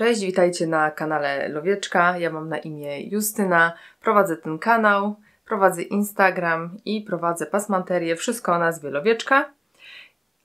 Cześć, witajcie na kanale Lowieczka. Ja mam na imię Justyna. Prowadzę ten kanał, prowadzę Instagram i prowadzę pasmanterię. Wszystko o nazwie Lowieczka.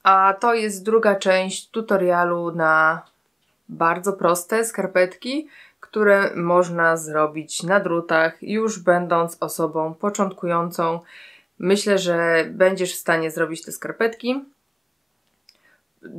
A to jest druga część tutorialu na bardzo proste skarpetki, które można zrobić na drutach, już będąc osobą początkującą. Myślę, że będziesz w stanie zrobić te skarpetki.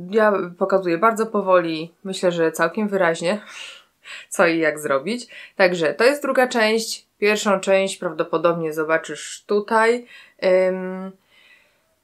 Ja pokazuję bardzo powoli, myślę, że całkiem wyraźnie, co i jak zrobić. Także to jest druga część. Pierwszą część prawdopodobnie zobaczysz tutaj.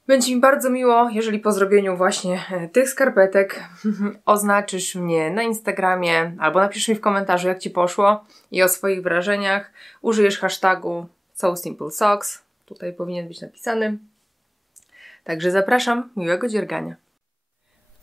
Będzie mi bardzo miło, jeżeli po zrobieniu właśnie e, tych skarpetek oznaczysz mnie na Instagramie albo napisz mi w komentarzu, jak Ci poszło i o swoich wrażeniach. Użyjesz hashtagu SoSimpleSocks. Tutaj powinien być napisany. Także zapraszam, miłego dziergania.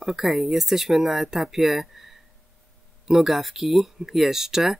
Ok, jesteśmy na etapie nogawki jeszcze.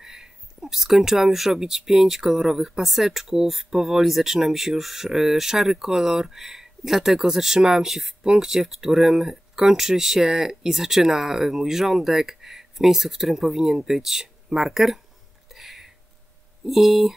Skończyłam już robić pięć kolorowych paseczków. Powoli zaczyna mi się już y, szary kolor. Dlatego zatrzymałam się w punkcie, w którym kończy się i zaczyna y, mój rządek, w miejscu, w którym powinien być marker. I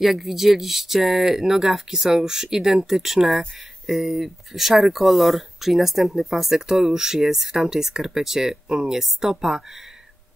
jak widzieliście, nogawki są już identyczne. Y, szary kolor, czyli następny pasek, to już jest w tamtej skarpecie u mnie stopa.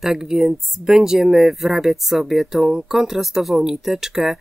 Tak więc będziemy wrabiać sobie tą kontrastową niteczkę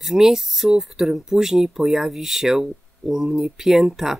w miejscu, w którym później pojawi się u mnie pięta.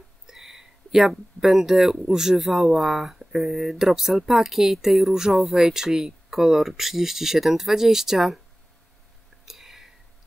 Ja będę używała y, drops alpaki, tej różowej, czyli kolor 3720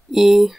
i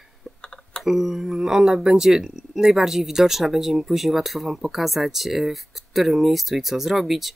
ona będzie najbardziej widoczna, będzie mi później łatwo Wam pokazać, y, w którym miejscu i co zrobić.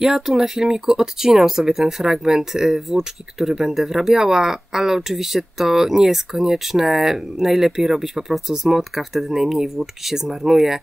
Ja tu na filmiku odcinam sobie ten fragment y, włóczki, który będę wrabiała, ale oczywiście to nie jest konieczne. Najlepiej robić po prostu z motka, wtedy najmniej włóczki się zmarnuje.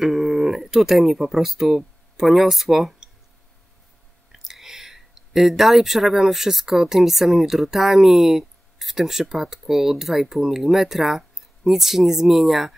Mm, tutaj mi po prostu poniosło. Y, dalej przerabiamy wszystko tymi samymi drutami, w tym przypadku 2,5 mm. Nic się nie zmienia.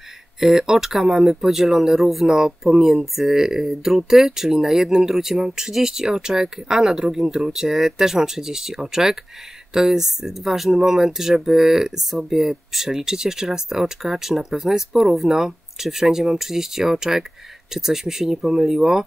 Y, oczka mamy podzielone równo pomiędzy y, druty, czyli na jednym drucie mam 30 oczek, a na drugim drucie też mam 30 oczek. To jest ważny moment, żeby sobie przeliczyć jeszcze raz te oczka, czy na pewno jest porówno, czy wszędzie mam 30 oczek, czy coś mi się nie pomyliło.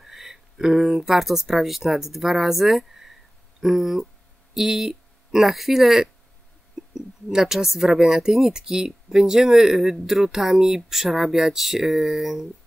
Mm, warto sprawdzić nawet dwa razy. Mm, I na chwilę na czas wyrabiania tej nitki będziemy y, drutami przerabiać y,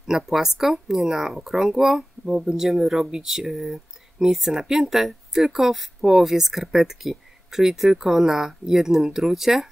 na płasko, nie na okrągło, bo będziemy robić y, miejsce napięte tylko w połowie skarpetki, czyli tylko na jednym drucie,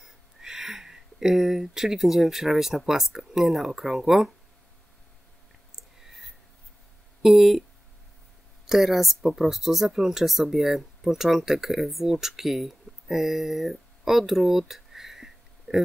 czyli będziemy przerabiać na płasko, nie na okrągło. I teraz po prostu zaplączę sobie początek włóczki odród,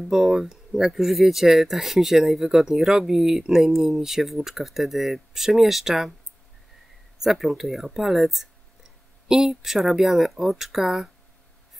bo jak już wiecie, tak mi się najwygodniej robi, najmniej mi się włóczka wtedy przemieszcza. Zaplątuję o palec i przerabiamy oczka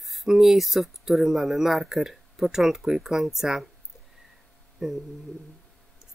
w miejscu, w którym mamy marker początku i końca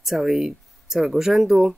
całej, całego rzędu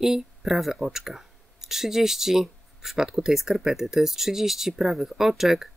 i prawe oczka. 30 w przypadku tej skarpety to jest 30 prawych oczek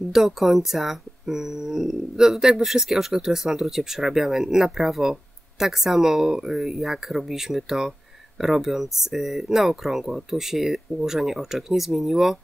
do końca, mm, jakby wszystkie oczka, które są na drucie przerabiamy na prawo, tak samo y, jak robiliśmy to robiąc y, na okrągło. Tu się ułożenie oczek nie zmieniło.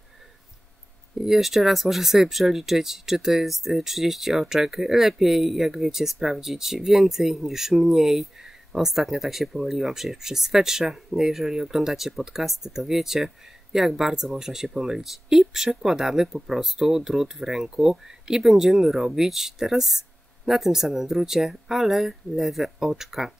Jeszcze raz może sobie przeliczyć, czy to jest 30 y, oczek. Lepiej, jak wiecie, sprawdzić więcej niż mniej. Ostatnio tak się pomyliłam przecież przy swetrze. Jeżeli oglądacie podcasty, to wiecie, jak bardzo można się pomylić. I przekładamy po prostu drut w ręku i będziemy robić teraz na tym samym drucie, ale lewe oczka.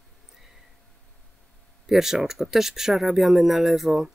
Pierwsze oczko też przerabiamy na lewo.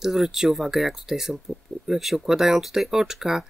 Zwróćcie uwagę, jak tutaj są, jak się układają tutaj oczka,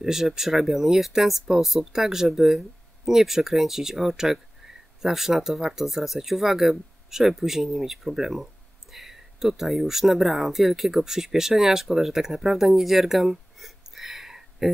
że przerabiamy je w ten sposób, tak żeby nie przekręcić oczek. Zawsze na to warto zwracać uwagę, żeby później nie mieć problemu. Tutaj już nabrałam wielkiego przyspieszenia, szkoda, że tak naprawdę nie dziergam. Yy,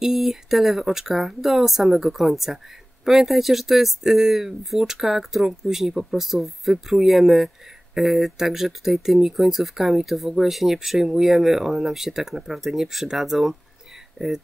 I te lewe oczka do samego końca. Pamiętajcie, że to jest yy, włóczka, którą później po prostu wyprujemy Także tutaj tymi końcówkami to w ogóle się nie przejmujemy, one nam się tak naprawdę nie przydadzą.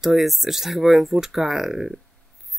To jest, że tak powiem, włóczka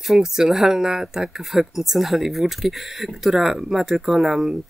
funkcjonalna, tak, kawałek funkcjonalnej włóczki, która ma tylko nam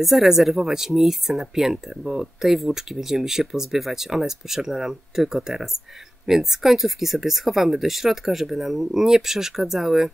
zarezerwować miejsce napięte, bo tej włóczki będziemy się pozbywać. Ona jest potrzebna nam tylko teraz. Więc końcówki sobie schowamy do środka, żeby nam nie przeszkadzały.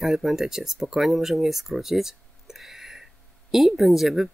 Ale pamiętajcie, spokojnie możemy je skrócić. I będziemy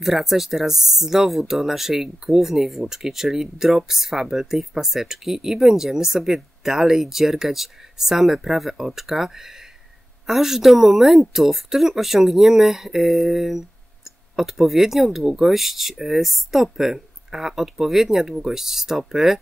wracać teraz znowu do naszej głównej włóczki, czyli drop z fabel, tej w paseczki i będziemy sobie dalej dziergać same prawe oczka, aż do momentu, w którym osiągniemy y, odpowiednią długość y, stopy. A odpowiednia długość stopy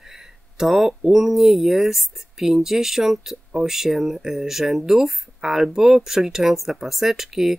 to u mnie jest 58 y, rzędów, albo przeliczając na paseczki,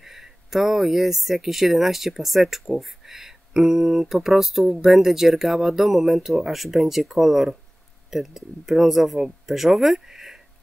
to jest jakieś 11 paseczków. Mm, po prostu będę dziergała do momentu, aż będzie kolor brązowo-beżowy,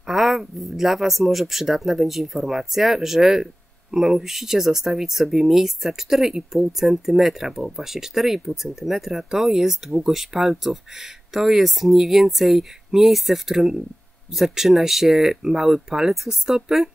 a dla Was może przydatna będzie informacja, że musicie zostawić sobie miejsca 4,5 cm, bo właśnie 4,5 cm to jest długość palców. To jest mniej więcej miejsce, w którym zaczyna się mały palec u stopy.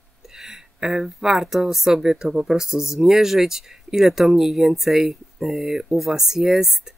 E, warto sobie to po prostu zmierzyć, ile to mniej więcej e, u Was jest.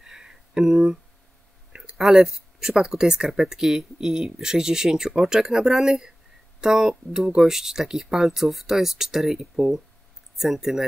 Mm, ale w przypadku tej skarpetki i 60 oczek nabranych, to długość takich palców to jest 4,5 cm.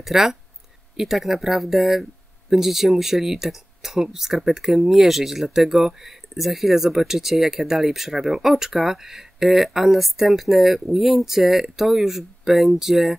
I tak naprawdę będziecie musieli tak tą skarpetkę mierzyć, dlatego za chwilę zobaczycie, jak ja dalej przerabiam oczka, y, a następne ujęcie to już będzie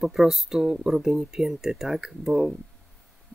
po prostu robienie pięty, tak? Bo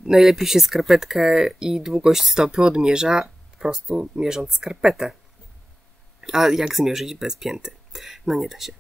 najlepiej się skarpetkę i długość stopy odmierza prostu mierząc skarpetę. A jak zmierzyć bez pięty? No nie da się.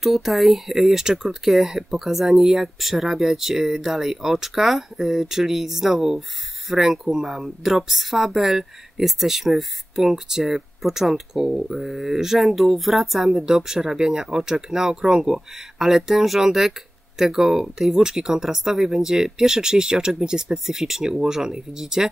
Tutaj jeszcze krótkie pokazanie, jak przerabiać y, dalej oczka, y, czyli znowu w ręku mam drops fabel, jesteśmy w punkcie początku y, rzędu, wracamy do przerabiania oczek na okrągło, ale ten rządek tego, tej włóczki kontrastowej będzie, pierwsze 30 oczek będzie specyficznie ułożonych, widzicie?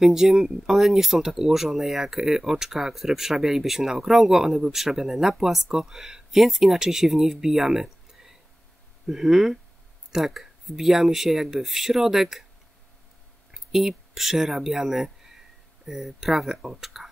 Będzie, one nie są tak ułożone jak y, oczka, które przerabialibyśmy na okrągło, one były przerabiane na płasko, więc inaczej się w niej wbijamy. Mhm. Tak, wbijamy się jakby w środek i przerabiamy y, prawe oczka.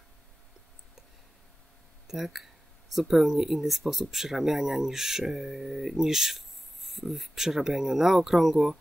Tak? Zupełnie inny sposób przerabiania niż, y, niż w przerabianiu na okrągło.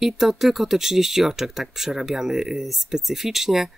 I to tylko te 30 oczek tak przerabiamy y, specyficznie.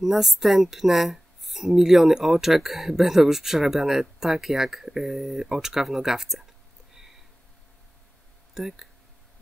Następne miliony oczek będą już przerabiane tak jak y, oczka w nogawce. Tak?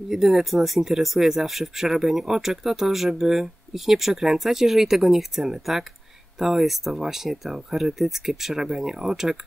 Jedyne, co nas interesuje zawsze w przerabianiu oczek, to to, żeby ich nie przekręcać, jeżeli tego nie chcemy, tak? To jest to właśnie to heretyckie przerabianie oczek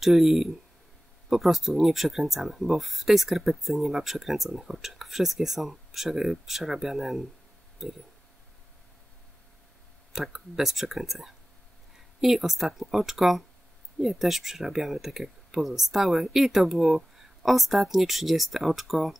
czyli po prostu nie przekręcamy, bo w tej skarpetce nie ma przekręconych oczek. Wszystkie są prze, przerabiane, nie wiem, tak bez przekręcenia. I ostatnie oczko, je też przerabiamy tak jak pozostałe i to było ostatnie 30 oczko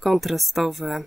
kontrastowe,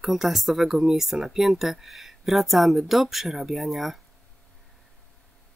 kontrastowego miejsca napięte. Wracamy do przerabiania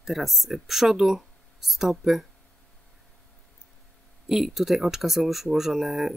teraz przodu stopy. I tutaj oczka są już ułożone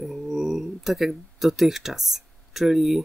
tak jak dotychczas, czyli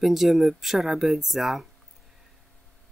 będziemy przerabiać za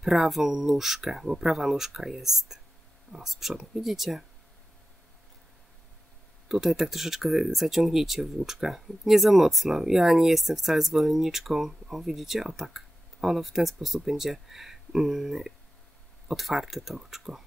prawą nóżkę, bo prawa nóżka jest o, z przodu. Widzicie? Tutaj tak troszeczkę zaciągnijcie włóczkę. Nie za mocno. Ja nie jestem wcale zwolenniczką. O, widzicie? O tak. Ono w ten sposób będzie mm, otwarte to oczko.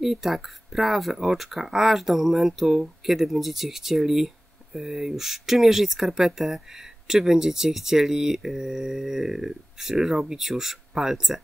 I tak w prawe oczka, aż do momentu, kiedy będziecie chcieli y, już czy mierzyć skarpetę, czy będziecie chcieli y, robić już palce.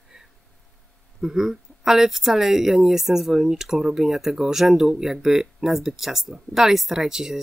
Mhm. Ale wcale ja nie jestem zwolenniczką robienia tego rzędu jakby na zbyt ciasno. Dalej starajcie się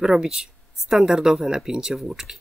robić standardowe napięcie włóczki.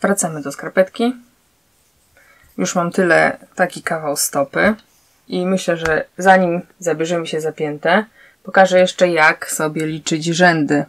Wracamy do skarpetki. Już mam tyle, taki kawał stopy. I myślę, że zanim zabierzemy się za piętę, Pokażę jeszcze jak sobie liczyć rzędy,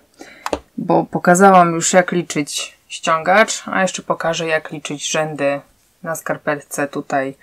bo pokazałam już jak liczyć ściągacz, a jeszcze pokażę jak liczyć rzędy na skarpetce tutaj,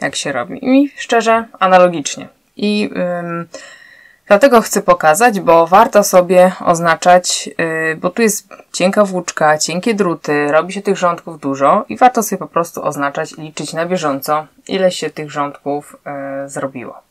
jak się robi. I szczerze, analogicznie. I dlatego chcę pokazać, bo warto sobie oznaczać, yy, bo tu jest cienka włóczka, cienkie druty, robi się tych rządków dużo i warto sobie po prostu oznaczać i liczyć na bieżąco, ile się tych rządków yy, zrobiło.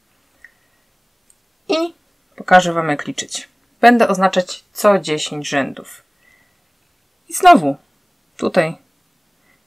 I pokażę Wam jak liczyć. Będę oznaczać co 10 rzędów. I znowu, tutaj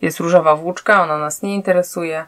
jest różowa włóczka, ona nas nie interesuje.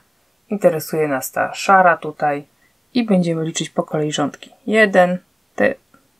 Interesuje nas ta szara tutaj. I będziemy liczyć po kolei rządki. Jeden, te,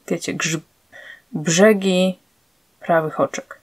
wiecie, grzyb, brzegi prawych oczek.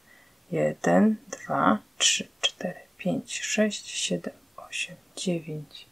Jeden, dwa, trzy, cztery, pięć, sześć, siedem, osiem, dziewięć,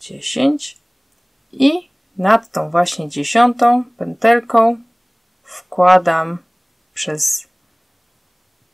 dziesięć. I nad tą właśnie dziesiątą pętelką wkładam przez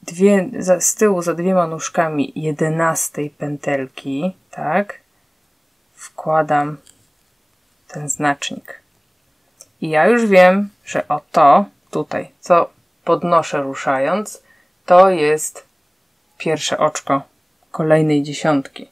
dwie, za, z tyłu za dwiema nóżkami jedenastej pętelki, tak, wkładam ten znacznik. I ja już wiem, że o to tutaj, co podnoszę ruszając, to jest pierwsze oczko kolejnej dziesiątki.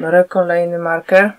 Biorę kolejny marker,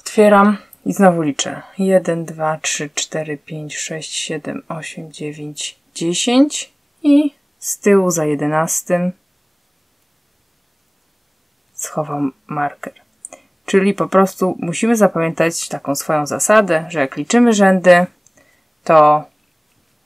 otwieram i znowu liczę. 1, 2, 3, 4, 5, 6, 7, 8, 9, 10 i z tyłu za 11 schowam marker. Czyli po prostu musimy zapamiętać taką swoją zasadę, że jak liczymy rzędy, to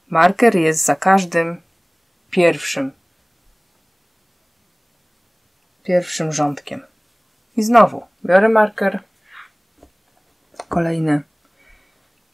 marker jest za każdym pierwszym pierwszym rządkiem. I znowu biorę marker, kolejny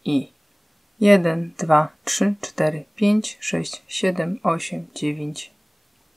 i 1, 2, 3, 4, 5, 6, 7, 8, 9,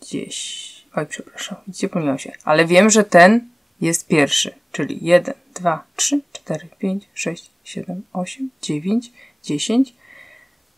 10. Oj, przepraszam, widzicie, pomyliłam się. Ale wiem, że ten jest pierwszy, czyli 1, 2, 3, 4, 5, 6, 7, 8, 9, 10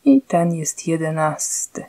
i ten jest jedenasty.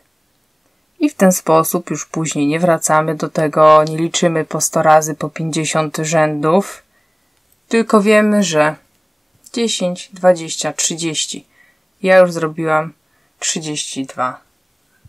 I w ten sposób już później nie wracamy do tego, nie liczymy po 100 razy po 50 rzędów, tylko wiemy, że 10, 20, 30. Ja już zrobiłam 32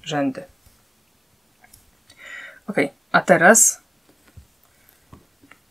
rzędy. Ok, a teraz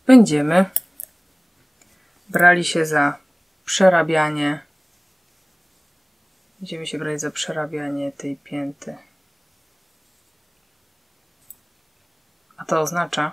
będziemy brali się za przerabianie. Będziemy się brać za przerabianie tej pięty. A to oznacza,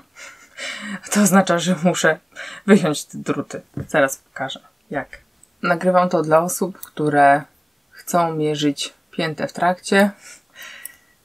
to oznacza, że muszę wyjąć te druty. Zaraz pokażę, jak. Nagrywam to dla osób, które chcą mierzyć piętę w trakcie.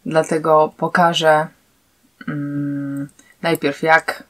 Dlatego pokażę mm, najpierw jak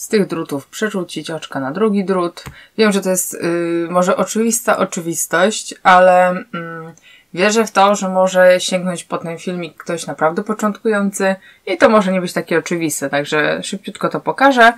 z tych drutów przerzucić oczka na drugi drut. Wiem, że to jest yy, może oczywista oczywistość, ale yy, wierzę w to, że może sięgnąć po ten filmik ktoś naprawdę początkujący i to może nie być takie oczywiste, także szybciutko to pokażę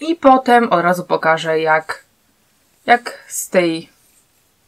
i potem od razu pokażę jak, jak z tej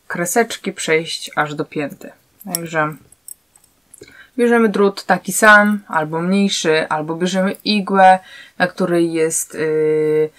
kreseczki przejść aż do pięty. Także bierzemy drut taki sam, albo mniejszy, albo bierzemy igłę, na której jest yy,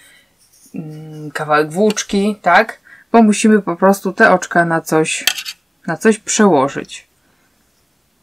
yy, kawałek włóczki, tak? Bo musimy po prostu te oczka na coś, na coś przełożyć.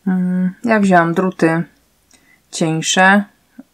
Yy, ja wzięłam druty cieńsze,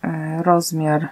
yy, rozmiar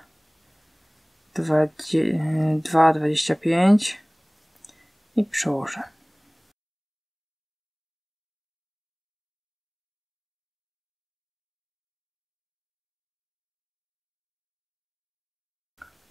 2,25 i przełożę.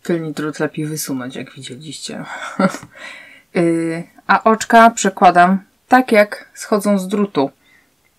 Tylni drut lepiej wysunąć, jak widzieliście. yy, a oczka przekładam tak, jak schodzą z drutu.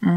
Yy,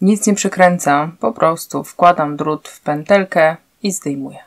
nic nie przekręcam, po prostu wkładam drut w pętelkę i zdejmuję.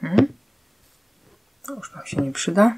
Hmm. To już nam się nie przyda.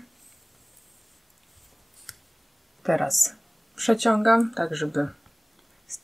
Teraz przeciągam tak, żeby,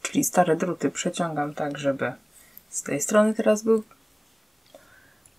czyli stare druty przeciągam tak, żeby z tej strony teraz był,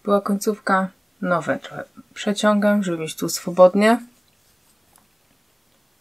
była końcówka, nowe trochę przeciągam, żeby mieć tu swobodnie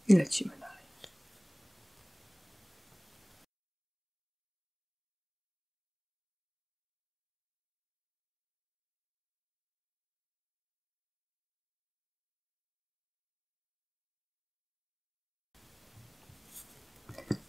i lecimy.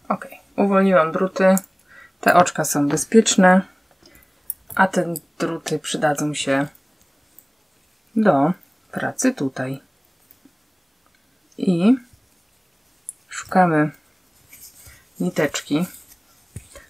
Ok, uwolniłam druty. Te oczka są bezpieczne, a te druty przydadzą się do pracy tutaj. I szukamy niteczki,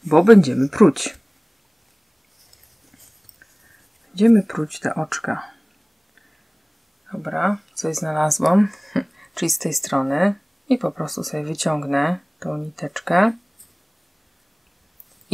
bo będziemy pruć. Będziemy pruć te oczka. Dobra, coś znalazłam, czyli z tej strony i po prostu sobie wyciągnę tą niteczkę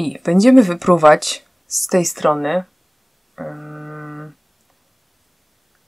i będziemy wypruwać z tej strony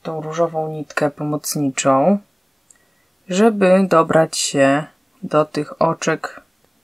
tą różową nitkę pomocniczą, żeby dobrać się do tych oczek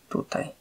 tutaj.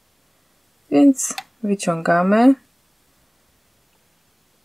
Więc wyciągamy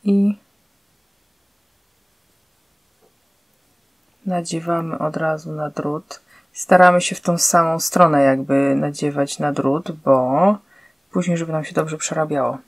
i nadziewamy od razu na drut. Staramy się w tą samą stronę jakby nadziewać na drut, bo później, żeby nam się dobrze przerabiało.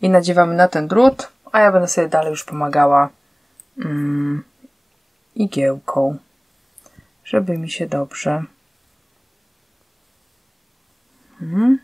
I nadziewamy na ten drut, a ja będę sobie dalej już pomagała mm, igiełką, żeby mi się dobrze mhm.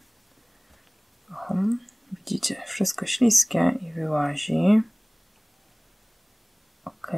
Widzicie, wszystko śliskie i wyłazi. Ok.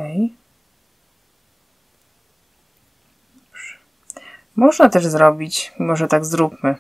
Dobrze. Można też zrobić, może tak zróbmy,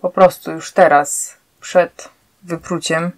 po prostu już teraz, przed wypruciem,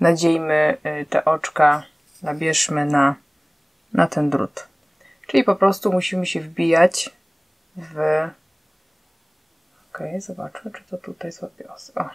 nadziejmy y, te oczka, nabierzmy na, na ten drut. Czyli po prostu musimy się wbijać w... Ok, zobaczę, czy to tutaj złapie. O,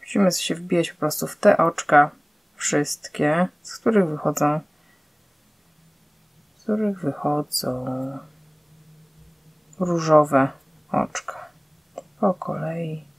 musimy się wbijać po prostu w te oczka wszystkie, z których wychodzą z których wychodzą różowe oczka. Po kolei.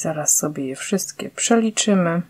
Zaraz sobie je wszystkie przeliczymy,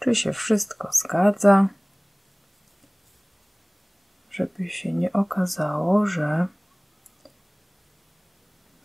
czy się wszystko zgadza, żeby się nie okazało, że.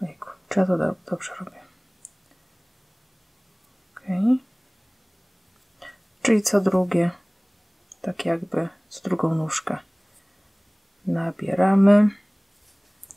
Ejku, czy ja to dobrze robię? Ok. Czyli co drugie, tak jakby z drugą nóżkę. Nabieramy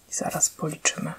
i zaraz policzymy.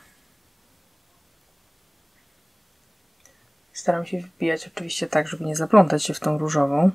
Staram się wbijać oczywiście tak, żeby nie zaplątać się w tą różową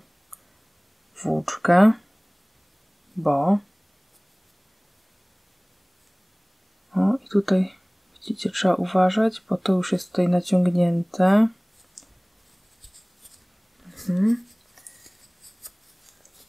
włóczkę, bo o i tutaj widzicie, trzeba uważać, bo to już jest tutaj naciągnięte. Mhm.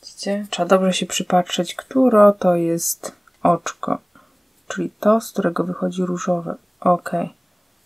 Widzicie? Trzeba dobrze się przypatrzeć, które to jest oczko, czyli to, z którego wychodzi różowe. Ok,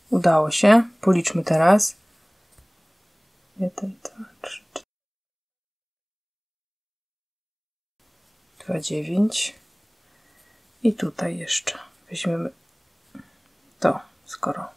udało się. Policzmy teraz. 1, 2, 3, 4, 2, 9. I tutaj jeszcze weźmiemy to, skoro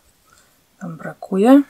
nam brakuje.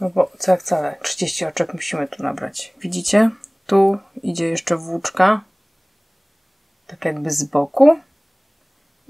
No bo co jak wcale, 30 oczek musimy tu nabrać. Widzicie? Tu idzie jeszcze włóczka. Tak jakby z boku.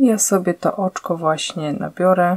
Ja sobie to oczko właśnie nabiorę.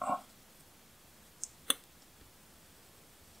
O.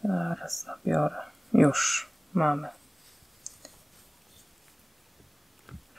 Zaraz nabiorę. Już mamy.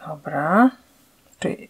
Dobra. Czyli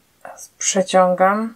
przeciągam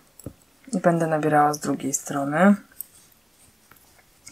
i będę nabierała z drugiej strony.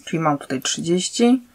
Czyli mam tutaj 30.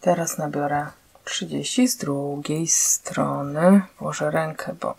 Teraz nabiorę 30 z drugiej strony. Włożę rękę, bo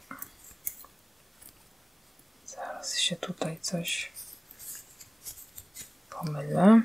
zaraz się tutaj coś pomylę.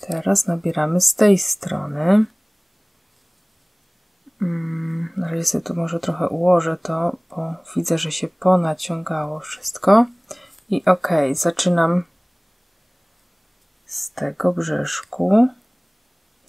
Teraz nabieramy z tej strony. Hmm, na razie sobie tu może trochę ułożę to, bo widzę, że się ponaciągało wszystko. I ok, zaczynam z tego brzeszku.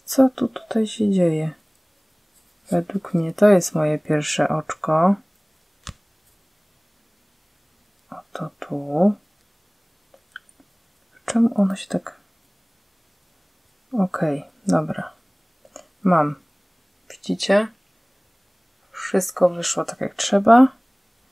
Co tu tutaj się dzieje? Według mnie to jest moje pierwsze oczko. Oto tu. Czemu ono się tak... Okej, okay, dobra. Mam. Widzicie? Wszystko wyszło tak jak trzeba.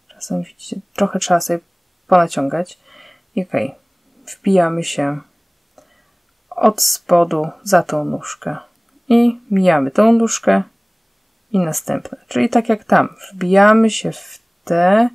Czasem widzicie, trochę trzeba sobie ponaciągać. I okej. Okay. Wbijamy się od spodu za tą nóżkę. I mijamy tą nóżkę i następne. Czyli tak jak tam, wbijamy się w te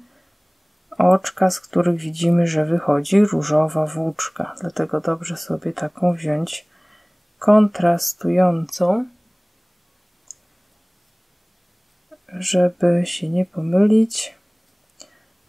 oczka, z których widzimy, że wychodzi różowa włóczka. Dlatego dobrze sobie taką wziąć kontrastującą, żeby się nie pomylić.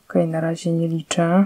Ok, na razie nie liczę.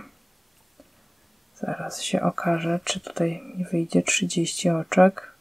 Zaraz się okaże, czy tutaj mi wyjdzie 30 oczek.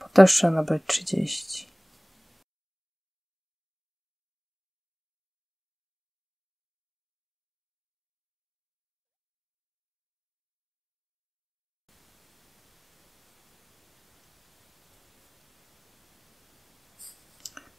Bo też trzeba nabrać 30.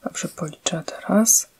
Dobrze policzę teraz.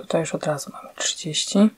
Tutaj już od razu mamy 30.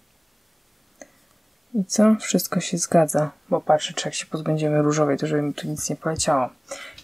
I co? Wszystko się zgadza, bo patrzę, czy jak się pozbędziemy różowej, to żeby mi tu nic nie poleciało.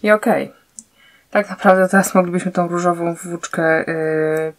I okej. Okay. Tak naprawdę teraz moglibyśmy tą różową włóczkę yy,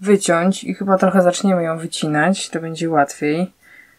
wyciąć i chyba trochę zaczniemy ją wycinać, to będzie łatwiej,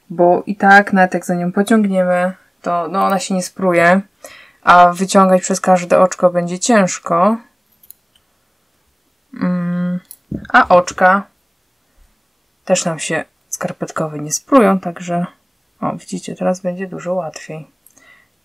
bo i tak nawet jak za nią pociągniemy, to no ona się nie spruje, a wyciągać przez każde oczko będzie ciężko. Mm, a oczka też nam się skarpetkowe nie sprują, także o, widzicie, teraz będzie dużo łatwiej.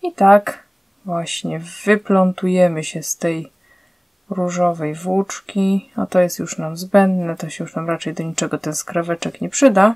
I tak właśnie wyplątujemy się z tej różowej włóczki, a to jest już nam zbędne, to się już nam raczej do niczego ten skraweczek nie przyda.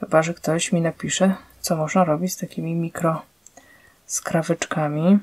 Chyba, że ktoś mi napisze, co można robić z takimi mikro skraweczkami.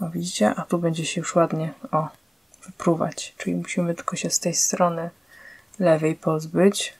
No widzicie, a tu będzie się już ładnie, o, wypruwać. Czyli musimy tylko się z tej strony lewej pozbyć.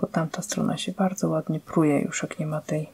Bo tamta strona się bardzo ładnie pruje już, jak nie ma tej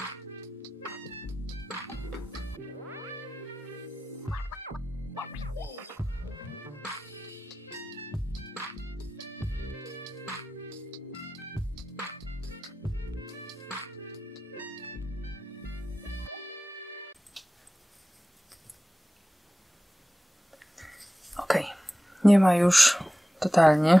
Nie ma już totalnie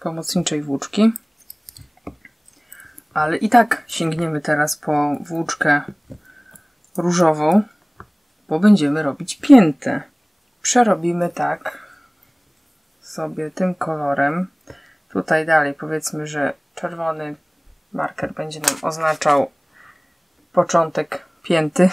pomocniczej włóczki. Ale i tak sięgniemy teraz po włóczkę różową, bo będziemy robić piętę. Przerobimy tak sobie tym kolorem. Tutaj dalej powiedzmy, że czerwony marker będzie nam oznaczał początek pięty.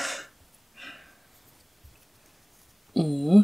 I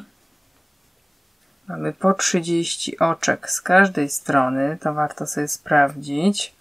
Mamy po 30 oczek z każdej strony, to warto sobie sprawdzić.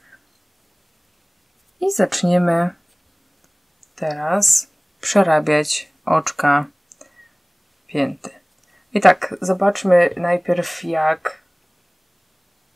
I zaczniemy teraz przerabiać oczka pięty. I tak, zobaczmy najpierw jak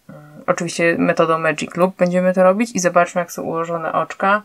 mm, oczywiście metodą Magic Loop będziemy to robić i zobaczmy jak są ułożone oczka.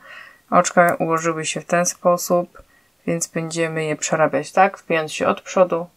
Oczka ułożyły się w ten sposób, więc będziemy je przerabiać tak, wpijając się od przodu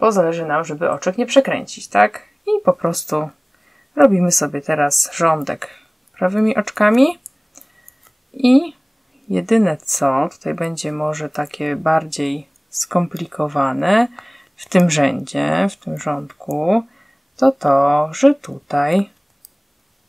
bo zależy nam, żeby oczek nie przekręcić, tak? I po prostu robimy sobie teraz rządek prawymi oczkami i jedyne co tutaj będzie może takie bardziej skomplikowane w tym rzędzie, w tym rządku, to to, że tutaj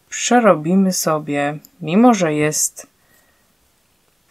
przerobimy sobie, mimo że jest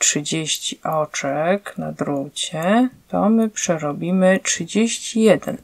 30 oczek na drucie, to my przerobimy 31,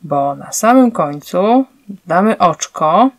bo na samym końcu damy oczko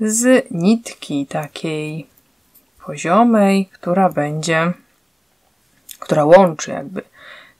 z nitki takiej poziomej, która będzie, która łączy jakby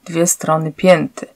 dwie strony pięty.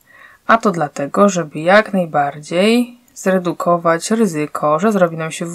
A to dlatego, żeby jak najbardziej zredukować ryzyko, że zrobi nam się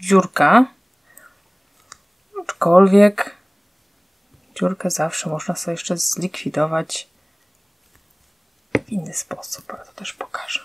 dziurka, aczkolwiek dziurkę zawsze można sobie jeszcze zlikwidować w inny sposób, ale to też pokażę.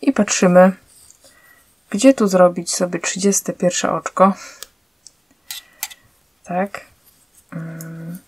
I patrzymy, gdzie tu zrobić sobie 31 oczko. Tak. Mm.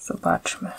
Zobaczmy.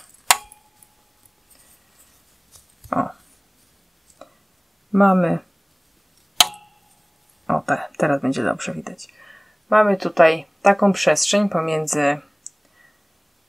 O. Mamy. O, te, teraz będzie dobrze widać. Mamy tutaj taką przestrzeń pomiędzy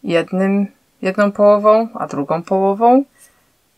jednym, jedną połową, a drugą połową.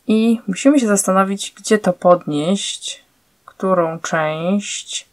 I musimy się zastanowić, gdzie to podnieść, którą część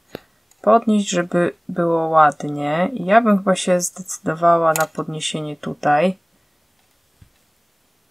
podnieść, żeby było ładnie. I ja bym chyba się zdecydowała na podniesienie tutaj.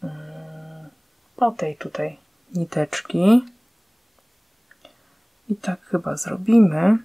Mm, tej tutaj niteczki. I tak chyba zrobimy.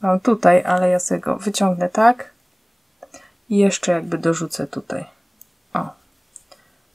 Mam tutaj, ale ja sobie go wyciągnę tak. I jeszcze jakby dorzucę tutaj. O.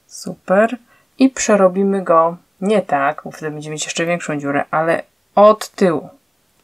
Super. I przerobimy go nie tak, bo wtedy będziemy mieć jeszcze większą dziurę, ale od tyłu.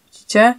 Widzicie?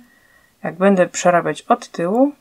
Jak będę przerabiać od tyłu,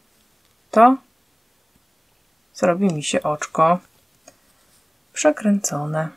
to zrobi mi się oczko przekręcone.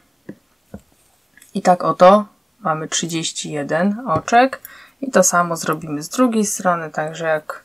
I tak oto mamy 31 oczek i to samo zrobimy z drugiej strony, także jak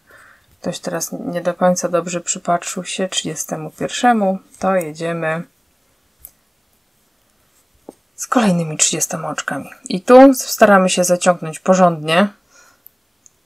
ktoś teraz nie do końca dobrze przypatrzył się 31, to jedziemy z kolejnymi 30 oczkami. I tu staramy się zaciągnąć porządnie.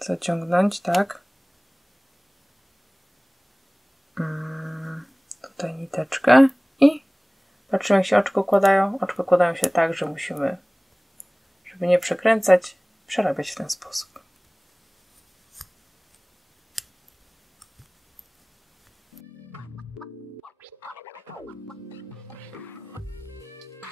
Zaciągnąć, tak. Hmm, tutaj niteczkę i patrzymy jak się oczko układają. Oczko układają się tak, że musimy, żeby nie przekręcać, przerabiać w ten sposób.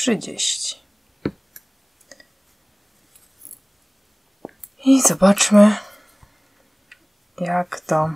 trzydzieści. I zobaczmy, jak to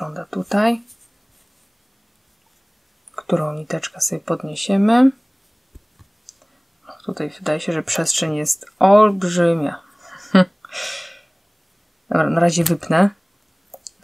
wygląda tutaj. Którą niteczkę sobie podniesiemy. Tutaj wydaje się, że przestrzeń jest olbrzymia. Dobra, na razie wypnę.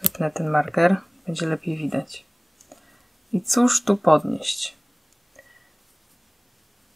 Wypnę ten marker, będzie lepiej widać. I cóż tu podnieść?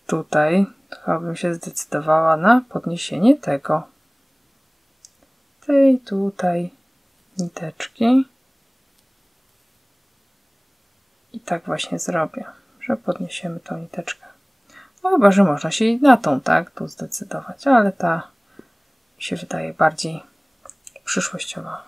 tutaj chyba bym się zdecydowała na podniesienie tego. Tej tutaj niteczki. I tak właśnie zrobię, że podniesiemy tą niteczkę. No chyba, że można się na tą, tak, tu zdecydować, ale ta mi się wydaje bardziej przyszłościowa.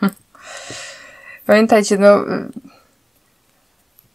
Hm. Pamiętajcie, no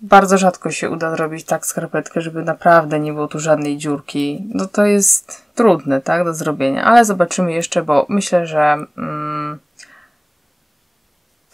bardzo rzadko się uda zrobić tak skarpetkę, żeby naprawdę nie było tu żadnej dziurki. No to jest trudne, tak, do zrobienia, ale zobaczymy jeszcze, bo myślę, że mm,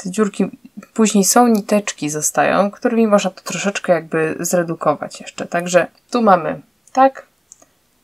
te dziurki później są niteczki zostają, którymi można to troszeczkę jakby zredukować jeszcze. Także tu mamy tak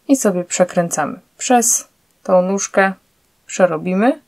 i sobie przekręcamy przez tą nóżkę, przerobimy,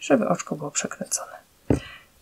żeby oczko było przekręcone.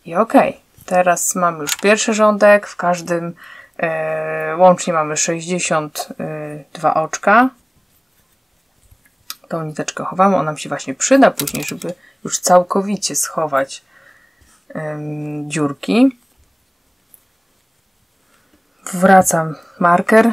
I. Okay. Teraz mamy już pierwszy rządek, w każdym e, łącznie mamy 62 oczka. Tą niteczkę chowamy, ona nam się właśnie przyda później, żeby już całkowicie schować e, dziurki. Wracam marker,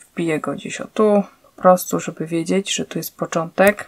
wbiję go gdzieś o tu, po prostu, żeby wiedzieć, że tu jest początek.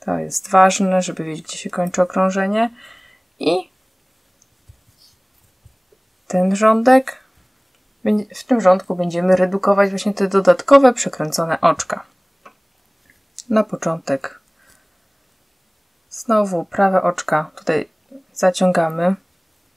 To jest ważne, żeby wiedzieć, gdzie się kończy okrążenie. I ten rządek. W tym rządku będziemy redukować właśnie te dodatkowe przekręcone oczka. Na początek znowu prawe oczka tutaj zaciągamy.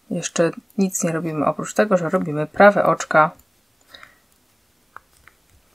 Jeszcze nic nie robimy oprócz tego, że robimy prawe oczka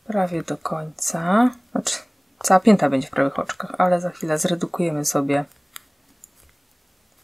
prawie do końca. Znaczy, cała pięta będzie w prawych oczkach, ale za chwilę zredukujemy sobie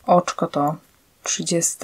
oczko to 30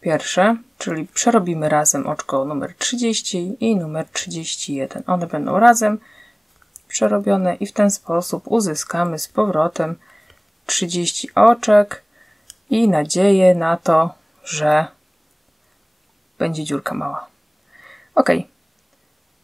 pierwsze, czyli przerobimy razem oczko numer 30 i numer 31. One będą razem przerobione i w ten sposób uzyskamy z powrotem 30 oczek i nadzieję na to, że będzie dziurka mała. Ok,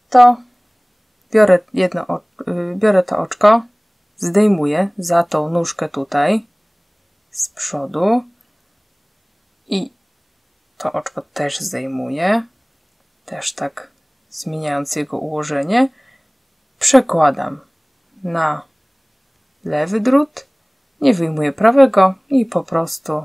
to biorę, jedno, y, biorę to oczko, zdejmuję za tą nóżkę tutaj z przodu i to oczko też zdejmuję, też tak zmieniając jego ułożenie. Przekładam na lewy drut, nie wyjmuję prawego i po prostu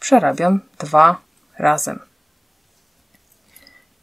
przerabiam dwa razem.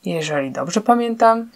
Jeżeli dobrze pamiętam,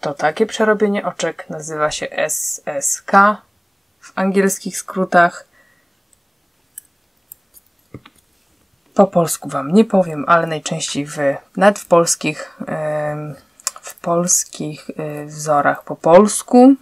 to takie przerobienie oczek nazywa się SSK w angielskich skrótach. Po polsku Wam nie powiem, ale najczęściej w, nawet w polskich, w polskich y, wzorach po polsku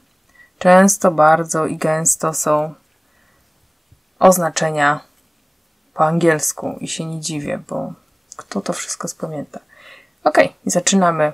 często bardzo i gęsto są oznaczenia po angielsku i się nie dziwię, bo kto to wszystko spamięta. Ok, zaczynamy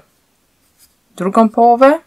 drugą połowę.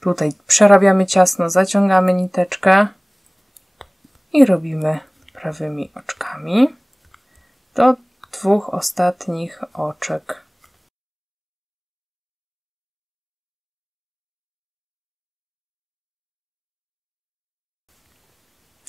Tutaj przerabiamy ciasno, zaciągamy niteczkę i robimy prawymi oczkami do dwóch ostatnich oczek.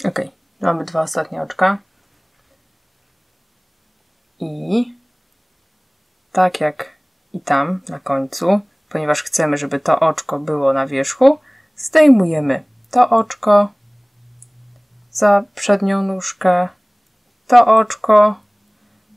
Ok, mamy dwa ostatnie oczka. I tak jak i tam na końcu, ponieważ chcemy, żeby to oczko było na wierzchu, zdejmujemy to oczko za przednią nóżkę, to oczko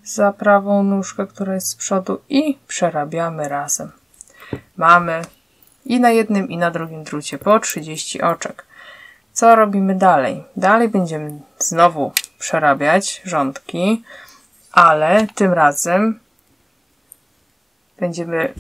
za prawą nóżkę, która jest z przodu i przerabiamy razem. Mamy i na jednym i na drugim drucie po 30 oczek. Co robimy dalej? Dalej będziemy znowu przerabiać rządki, ale tym razem będziemy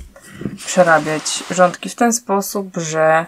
przerabiać rządki w ten sposób, że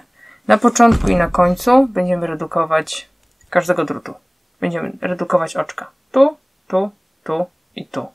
na początku i na końcu będziemy redukować każdego drutu. Będziemy redukować oczka. Tu, tu, tu i tu.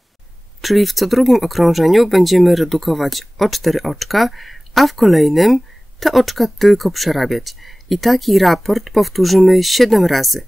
Czyli w co drugim okrążeniu będziemy redukować o cztery oczka, a w kolejnym te oczka tylko przerabiać. I taki raport powtórzymy 7 razy.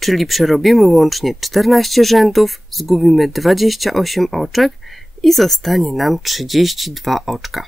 Czyli przerobimy łącznie 14 rzędów, zgubimy 28 oczek i zostanie nam 32 oczka.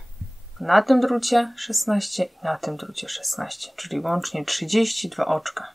Na tym drucie 16 i na tym drucie 16, czyli łącznie 32 oczka.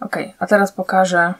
Ok, a teraz pokażę.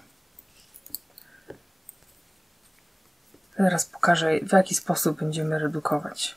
Teraz pokażę, w jaki sposób będziemy redukować.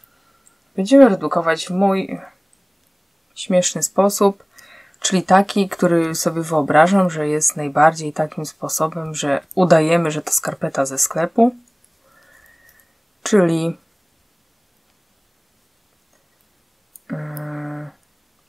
Będziemy redukować w mój śmieszny sposób, czyli taki, który sobie wyobrażam, że jest najbardziej takim sposobem, że udajemy, że to skarpeta ze sklepu czyli mm,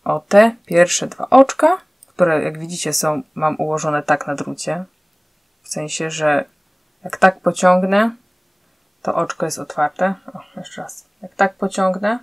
o te pierwsze dwa oczka, które jak widzicie są, mam ułożone tak na drucie, w sensie, że jak tak pociągnę, to oczko jest otwarte. O, jeszcze raz. Jak tak pociągnę,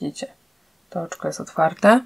widzicie, to oczko jest otwarte.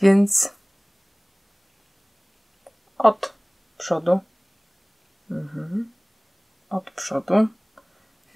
Więc od przodu mhm od przodu.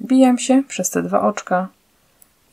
Wbijam się przez te dwa oczka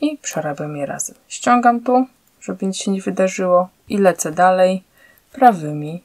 i przerabiam je razem. Ściągam tu, żeby nic się nie wydarzyło i lecę dalej prawymi,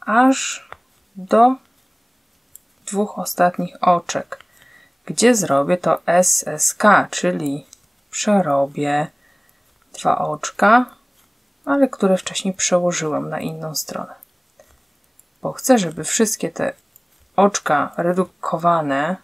aż do dwóch ostatnich oczek, gdzie zrobię to SSK, czyli przerobię dwa oczka, ale które wcześniej przełożyłam na inną stronę. Bo chcę, żeby wszystkie te oczka redukowane,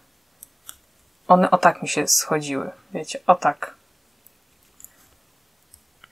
one o tak mi się schodziły. Wiecie, o tak.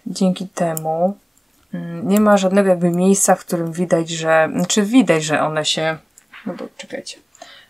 Dzięki temu mm, nie ma żadnego jakby miejsca, w którym widać, że, czy znaczy widać, że one się, no bo czekajcie.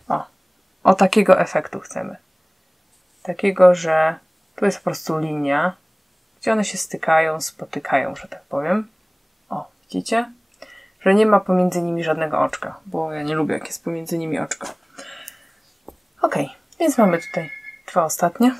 O, o takiego efektu chcemy. Takiego, że tu jest po prostu linia, gdzie one się stykają, spotykają, że tak powiem. O, widzicie? że nie ma pomiędzy nimi żadnego oczka, bo ja nie lubię, jak jest pomiędzy nimi oczko. Ok, więc mamy tutaj dwa ostatnie.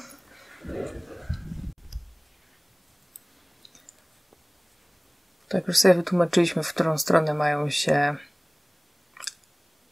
Tak już sobie wytłumaczyliśmy, w którą stronę mają się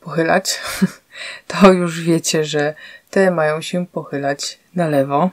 pochylać, to już wiecie, że te mają się pochylać na lewo,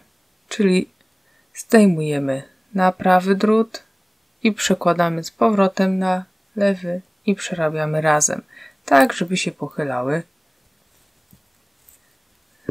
czyli zdejmujemy na prawy drut i przekładamy z powrotem na lewy i przerabiamy razem, tak żeby się pochylały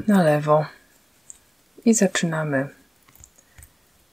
na lewo. I zaczynamy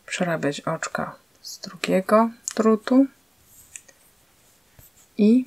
przerabiać oczka z drugiego drutu i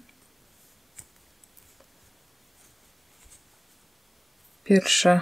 pierwsze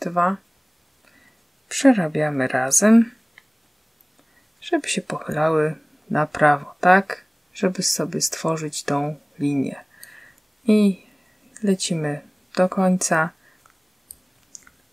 dwa przerabiamy razem, żeby się pochylały na prawo, tak? żeby sobie stworzyć tą linię. I lecimy do końca.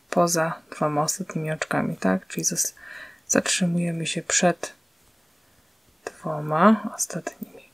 poza dwoma ostatnimi oczkami, tak? Czyli zatrzymujemy się przed dwoma ostatnimi.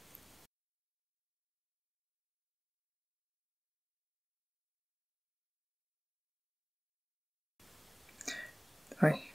Oj.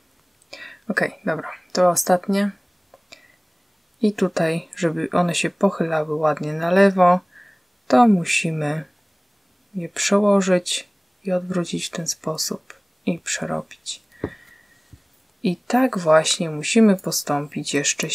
Ok, dobra. To ostatnie. I tutaj, żeby one się pochylały ładnie na lewo, to musimy je przełożyć i odwrócić w ten sposób i przerobić. I tak właśnie musimy postąpić jeszcze.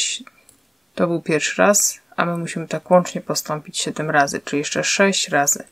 To był pierwszy raz, a my musimy tak łącznie postąpić 7 razy, czyli jeszcze 6 razy.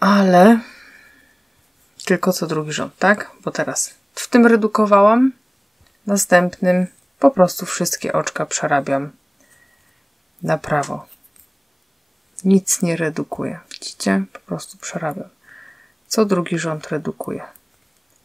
Ale tylko co drugi rząd, tak? Bo teraz w tym redukowałam, następnym po prostu wszystkie oczka przerabiam na prawo. Nic nie redukuję. Widzicie? Po prostu przerabiam. Co drugi rząd redukuje.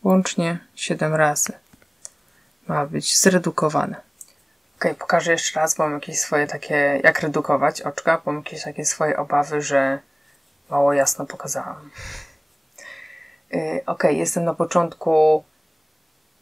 Łącznie 7 razy. Ma być zredukowane. Ok, pokażę jeszcze raz, bo mam jakieś swoje takie, jak redukować oczka, bo mam jakieś takie swoje obawy, że mało jasno pokazałam. Yy, ok, jestem na początku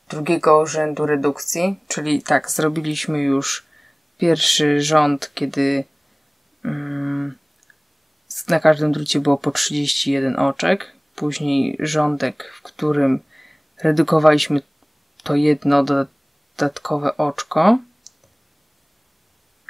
drugiego rzędu redukcji, czyli tak, zrobiliśmy już pierwszy rząd, kiedy mm, na każdym drucie było po 31 oczek, później rządek, w którym redukowaliśmy to jedno dodatkowe oczko.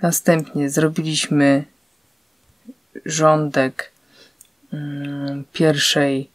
Następnie zrobiliśmy rządek mm, pierwszej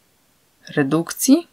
redukcji,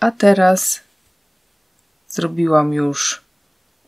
a teraz zrobiłam już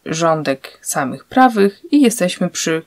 rządek samych prawych i jesteśmy przy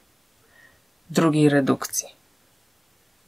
drugiej redukcji.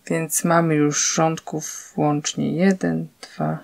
Więc mamy już rządków łącznie 1, 2,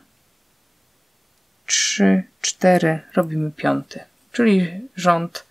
3, 4, robimy piąty, czyli rząd,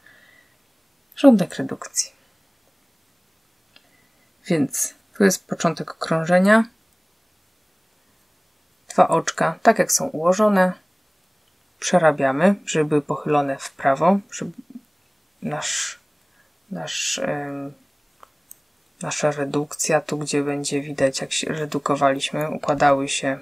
rządek redukcji. Więc tu jest początek okrążenia. Dwa oczka, tak jak są ułożone, przerabiamy, żeby były pochylone w prawo, żeby nasz, nasz, nasza redukcja, tu gdzie będzie widać jak się redukowaliśmy, układały się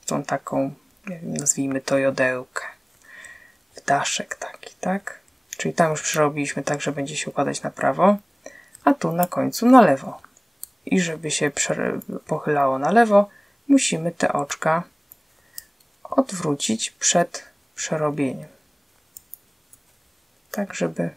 w tą taką, nazwijmy to jodełkę, w daszek taki, tak? Czyli tam już przerobiliśmy tak, że będzie się układać na prawo, a tu na końcu na lewo. I żeby się pochylało na lewo, musimy te oczka odwrócić przed przerobieniem. Tak, żeby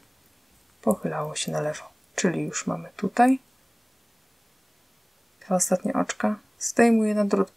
pochylało się na lewo. Czyli już mamy tutaj dwa ostatnie oczka. Zdejmuję na drut,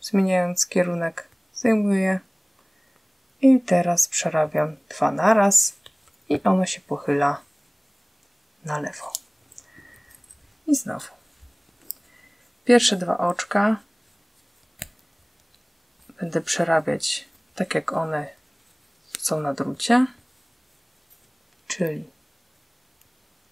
zmieniając kierunek. Zdejmuję i teraz przerabiam dwa naraz i ono się pochyla na lewo. I znowu. Pierwsze dwa oczka będę przerabiać tak jak one są na drucie, czyli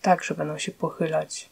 tak, że będą się pochylać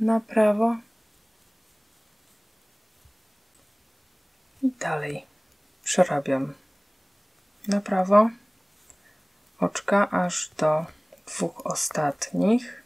na prawo i dalej przerabiam na prawo oczka aż do dwóch ostatnich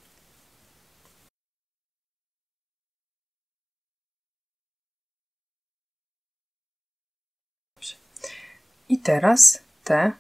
I teraz te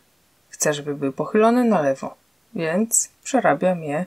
chcę, żeby były pochylone na lewo, więc przerabiam je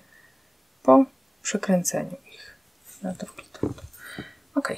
po przekręceniu ich drut. Ok.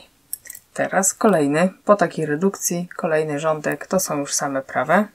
Teraz kolejny, po takiej redukcji, kolejny rządek, to są już same prawe.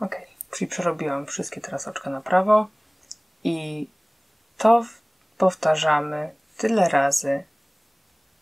Ok, czyli przerobiłam wszystkie teraz oczka na prawo. I to powtarzamy tyle razy,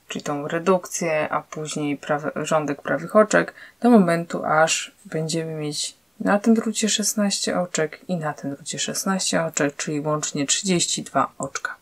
czyli tą redukcję, a później prawy, rządek prawych oczek, do momentu, aż będziemy mieć na tym drucie 16 oczek i na tym drucie 16 oczek, czyli łącznie 32 oczka.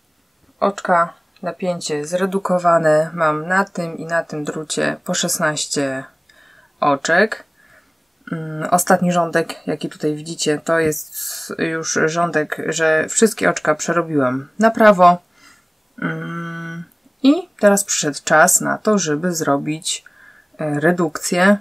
Oczka, napięcie zredukowane mam na tym i na tym drucie po 16 oczek. Mm, ostatni rządek, jaki tutaj widzicie, to jest już rządek, że wszystkie oczka przerobiłam na prawo. Mm, I teraz przyszedł czas na to, żeby zrobić e, redukcję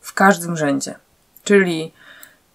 w każdym rzędzie. czyli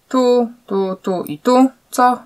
tu, tu, tu i tu, co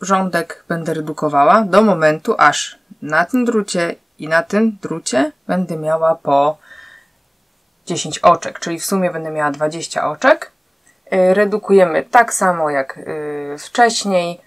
rządek będę redukowała do momentu, aż na tym drucie i na tym drucie będę miała po 10 oczek, czyli w sumie będę miała 20 oczek. Y, redukujemy tak samo jak y, wcześniej,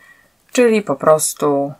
czyli po prostu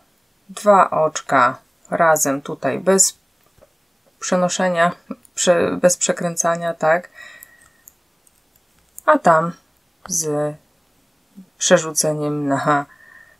dwa oczka razem tutaj bez przenoszenia, bez przekręcania, tak? A tam z przerzuceniem na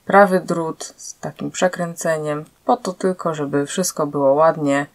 prawy drut, z takim przekręceniem, po to tylko, żeby wszystko było ładnie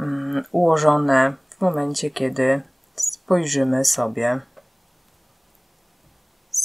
um, ułożone w momencie, kiedy spojrzymy sobie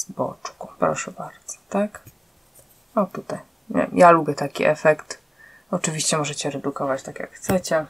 z boczku. Proszę bardzo, tak? O, tutaj. Ja, lubię taki efekt. Oczywiście możecie redukować tak jak chcecie.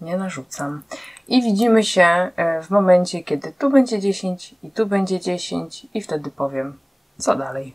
Nie narzucam. I widzimy się e, w momencie, kiedy tu będzie 10 i tu będzie 10 i wtedy powiem, co dalej.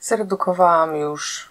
Zredukowałam już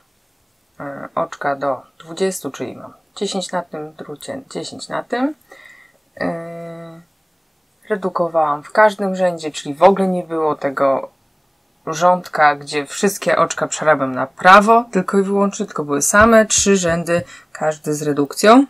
e, oczka do 20, czyli mam 10 na tym drucie, 10 na tym. Redukowałam w każdym rzędzie, czyli w ogóle nie było tego rządka, gdzie wszystkie oczka przerabiam na prawo, tylko i wyłącznie, tylko były same trzy rzędy, każdy z redukcją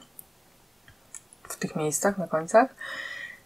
w tych miejscach na końcach.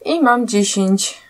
I mam 10,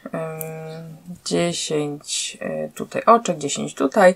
10 e, tutaj oczek, 10 tutaj.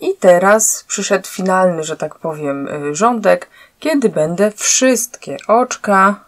I teraz przyszedł finalny, że tak powiem, e, rządek, kiedy będę wszystkie oczka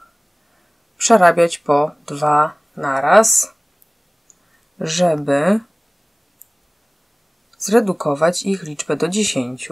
przerabiać po dwa naraz, żeby zredukować ich liczbę do 10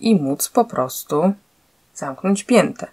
i móc po prostu zamknąć piętę.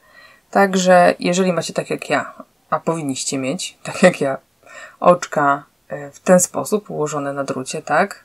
Także jeżeli macie tak jak ja, a powinniście mieć, tak jak ja, oczka e, w ten sposób ułożone na drucie, tak?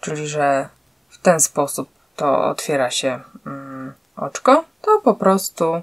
Czyli, że w ten sposób to otwiera się mm, oczko, to po prostu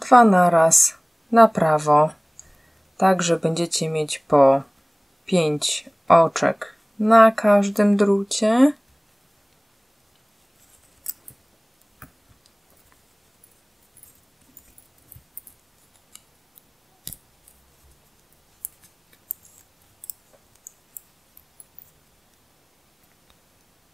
dwa naraz na prawo, tak, że będziecie mieć po pięć oczek na każdym drucie.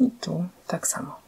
I tu tak samo.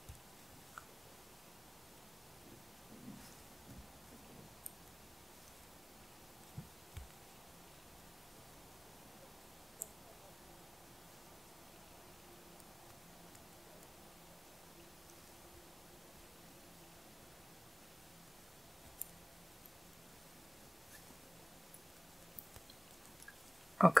Ok.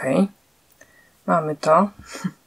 Mamy to.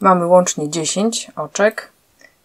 Mamy łącznie 10 oczek.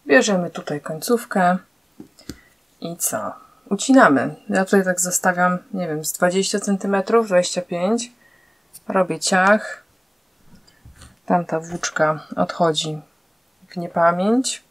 Bierzemy tutaj końcówkę i co? Ucinamy. Ja tutaj tak zostawiam, nie wiem, z 20 cm, 25 Robię ciach. Tamta włóczka odchodzi w niepamięć.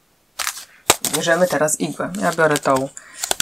Bierzemy teraz igłę. Ja biorę tą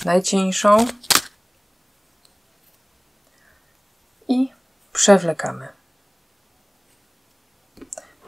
najcieńszą i przewlekamy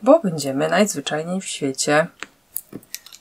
bo będziemy najzwyczajniej w świecie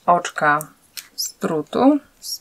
oczka z drutu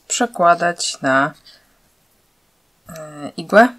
przekładać na e, igłę.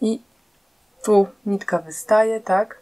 I tu nitka wystaje, tak?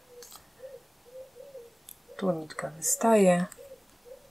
Tu nitka wystaje,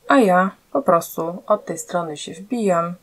a ja po prostu od tej strony się wbijam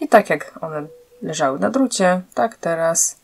i tak jak one leżały na drucie, tak teraz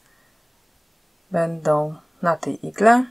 będą na tej igle.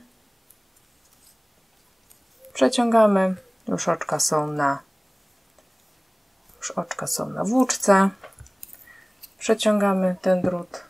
Przeciągamy. Już oczka są na już oczka są na włóczce. Przeciągamy ten drut,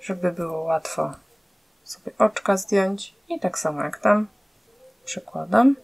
żeby było łatwo sobie oczka zdjąć. I tak samo jak tam przykładam.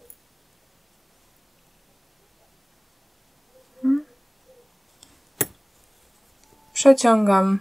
Przeciągam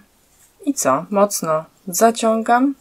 i co? Mocno zaciągam.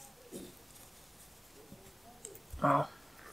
O,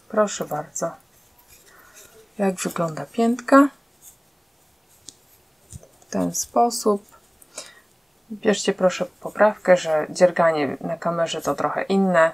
proszę bardzo. Jak wygląda piętka? W ten sposób. bierzcie proszę poprawkę, że dzierganie na kamerze to trochę inne.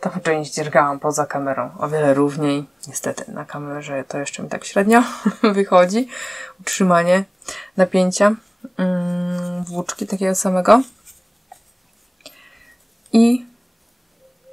Tą część dziergałam poza kamerą o wiele równiej. Niestety na kamerze to jeszcze mi tak średnio wychodzi. Utrzymanie napięcia włóczki takiego samego. I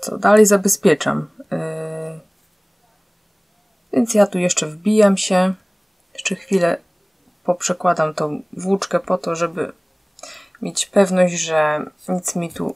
co dalej zabezpieczam. Yy, więc ja tu jeszcze wbijam się. Jeszcze chwilę poprzekładam tą włóczkę po to, żeby mieć pewność, że nic mi tu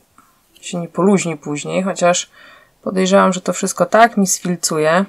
się nie poluźni później, chociaż podejrzewam, że to wszystko tak mi sfilcuje.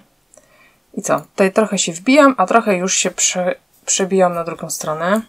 I co? Tutaj trochę się wbijam, a trochę już się prze, przebijam na drugą stronę.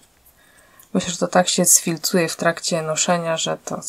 Myślę, że to tak się sfilcuje w trakcie noszenia, że to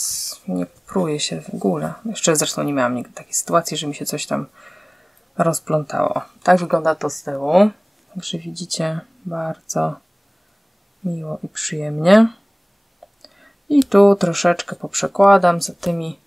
nie pruje się w ogóle. Jeszcze zresztą nie miałam nigdy takiej sytuacji, że mi się coś tam rozplątało. Tak wygląda to z tyłu. Także widzicie, bardzo miło i przyjemnie. I tu troszeczkę poprzekładam za tymi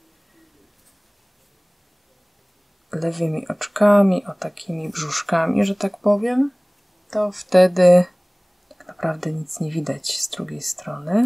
lewymi oczkami, o takimi brzuszkami, że tak powiem. To wtedy naprawdę nic nie widać z drugiej strony.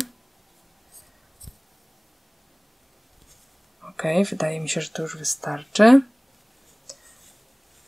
Ok, wydaje mi się, że to już wystarczy.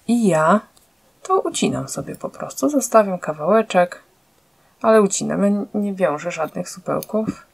I ja to ucinam sobie po prostu. Zostawiam kawałeczek, ale ucinam. Ja nie wiążę żadnych supełków.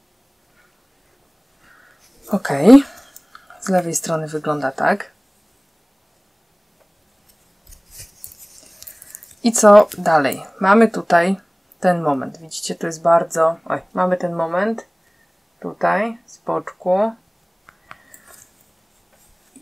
Ok. Z lewej strony wygląda tak. I co dalej? Mamy tutaj ten moment. Widzicie, to jest bardzo... Oj, mamy ten moment tutaj z boczku.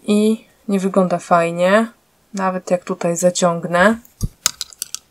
I nie wygląda fajnie. Nawet jak tutaj zaciągnę.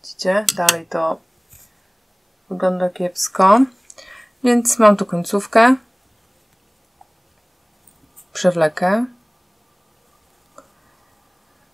Widzicie? Dalej to wygląda kiepsko. Więc mam tu końcówkę. Przewlekę.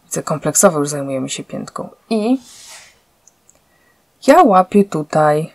Widzę, kompleksowo już zajmujemy się piętką. I ja łapię tutaj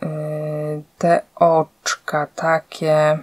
yy, te oczka takie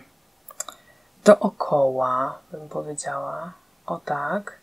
dookoła, bym powiedziała. O tak.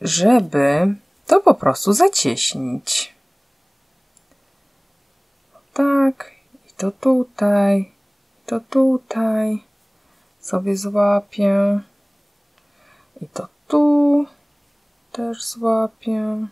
Żeby to po prostu zacieśnić. Tak. I to tutaj. I to tutaj. Sobie złapię. I to tu też złapię.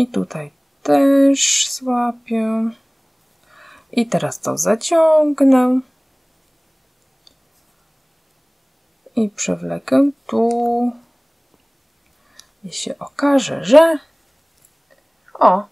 I tutaj też złapię. I teraz to zaciągnę. I przewlekę tu. I się okaże, że... O!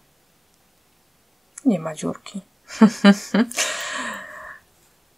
Nie ma dziurki.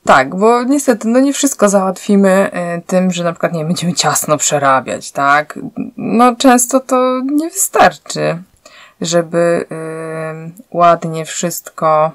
Tak, bo niestety, no nie wszystko załatwimy y, tym, że na przykład nie będziemy ciasno przerabiać, tak? No często to nie wystarczy żeby ładnie wszystko,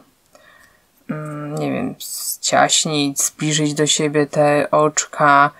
nie wiem, ściaśnić, zbliżyć do siebie te oczka.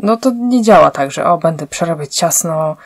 No to nie działa tak, że o, będę przerabiać ciasno,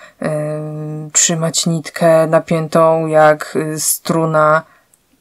trzymać nitkę napiętą jak y, struna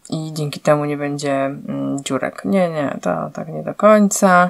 i dzięki temu nie będzie dziurek. Nie, nie, to tak nie do końca.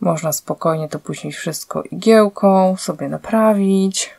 Można spokojnie to później wszystko igiełką sobie naprawić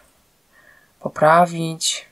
poprawić.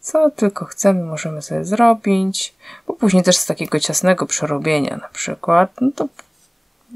Co tylko chcemy, możemy sobie zrobić, bo później też z takiego ciasnego przerobienia na przykład, no to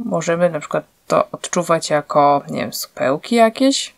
możemy na przykład to odczuwać jako, nie wiem, supełki jakieś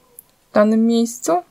w danym miejscu.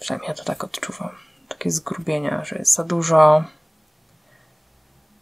Przynajmniej ja to tak odczuwam. Takie zgrubienia, że jest za dużo,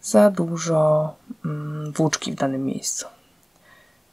za dużo mm, włóczki w danym miejscu.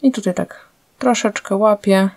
I tutaj tak troszeczkę łapię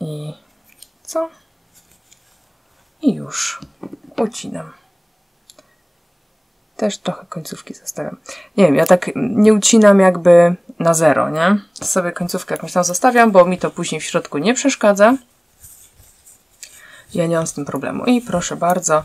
i co? I już ucinam. Też trochę końcówki zostawiam. Nie wiem, ja tak nie ucinam jakby na zero, nie? Sobie końcówkę jakąś tam zostawiam, bo mi to później w środku nie przeszkadza. Ja nie mam z tym problemu. I proszę bardzo,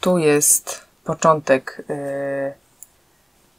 tu jest początek yy,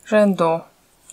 rzędu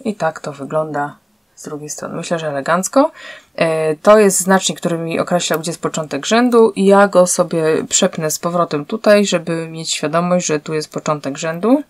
i tak to wygląda z drugiej strony. Myślę, że elegancko. E, to jest znacznik, który mi określa, gdzie jest początek rzędu i ja go sobie przepnę z powrotem tutaj, żeby mieć świadomość, że tu jest początek rzędu.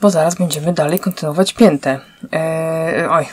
Bo zaraz będziemy dalej kontynuować piętę. E, oj,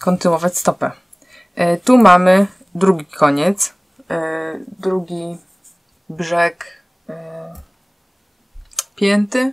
kontynuować stopę. E, tu mamy drugi koniec. E, drugi brzeg yy, pięty.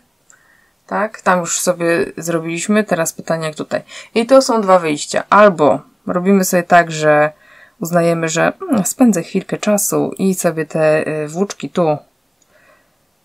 Tak, tam już sobie zrobiliśmy. Teraz pytanie jak tutaj. I to są dwa wyjścia. Albo robimy sobie tak, że uznajemy, że hmm, spędzę chwilkę czasu i sobie te y, włóczki tu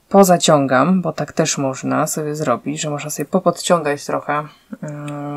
pozaciągam, bo tak też można sobie zrobić, że można sobie popodciągać trochę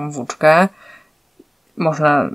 włóczkę. Można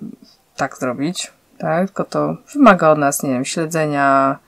tak zrobić, tak? Tylko to wymaga od nas, nie wiem, śledzenia,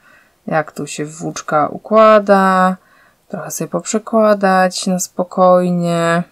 jak tu się włóczka układa, trochę sobie poprzekładać na spokojnie.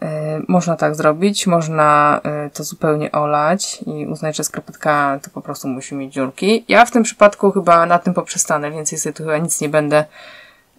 Yy, można tak zrobić, można yy, to zupełnie olać i uznać, że skarpetka to po prostu musi mieć dziurki. Ja w tym przypadku chyba na tym poprzestanę, więc sobie tu chyba nic nie będę,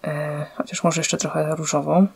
yy, chociaż może jeszcze trochę różową.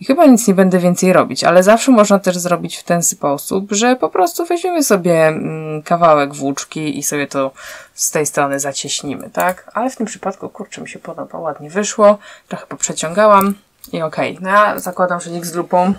I chyba nic nie będę więcej robić, ale zawsze można też zrobić w ten sposób, że po prostu weźmiemy sobie mm, kawałek włóczki i sobie to z tej strony zacieśnimy, tak? Ale w tym przypadku, kurczę, mi się podoba, ładnie wyszło, trochę poprzeciągałam i okej. Okay. No ja zakładam, że nikt z lupą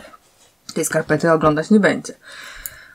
tej skarpety oglądać nie będzie.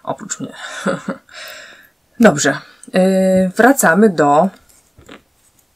Oprócz mnie. Dobrze. Yy, wracamy do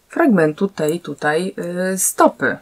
fragmentu tej tutaj yy, stopy.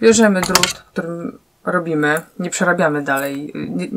Bierzemy drut, którym robimy, nie przerabiamy dalej, nie,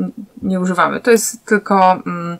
nie używamy. To jest tylko mm,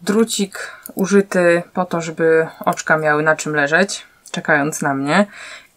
drucik użyty po to, żeby oczka miały na czym leżeć, czekając na mnie.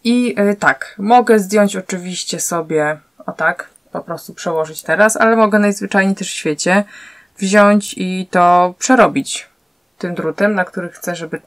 I y, tak, mogę zdjąć oczywiście sobie, o tak, po prostu przełożyć teraz, ale mogę najzwyczajniej też w świecie wziąć i to przerobić tym drutem, na który chcę, żeby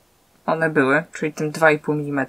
one były, czyli tym 2,5 mm.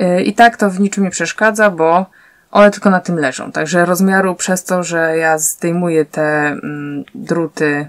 Y, I tak to w niczym nie przeszkadza, bo one tylko na tym leżą. Także rozmiaru przez to, że ja zdejmuję te mm, druty,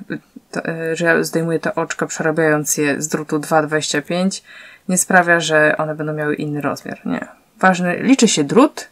to, y, że ja zdejmuję te oczka przerabiając je z drutu 2,25 nie sprawia, że one będą miały inny rozmiar. Nie. Ważny, liczy się drut,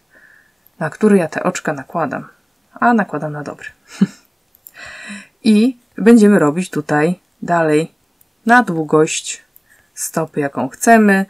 na który ja te oczka nakładam. A nakładam na dobry. I będziemy robić tutaj dalej na długość stopy, jaką chcemy.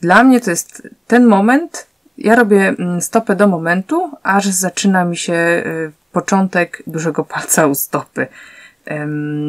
Dla mnie to jest ten moment, ja robię mm, stopę do momentu, aż zaczyna mi się y, początek dużego palca u stopy.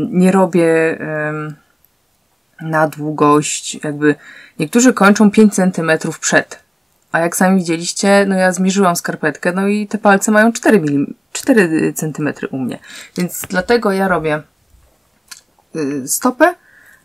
Nie robię na długość, jakby niektórzy kończą 5 cm przed. A jak sami widzieliście, no ja zmierzyłam skarpetkę, no i te palce mają 4, mm, 4 cm u mnie. Więc dlatego ja robię y, stopę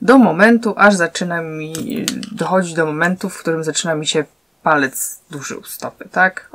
do momentu, aż zaczyna mi dochodzić do momentu, w którym zaczyna mi się palec duży u stopy, tak?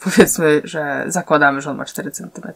Powiedzmy, że zakładamy, że on ma 4 cm.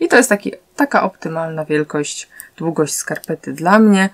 I to jest taki, taka optymalna wielkość, długość skarpety dla mnie.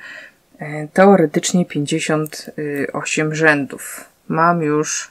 E, teoretycznie 58 rzędów. Mam już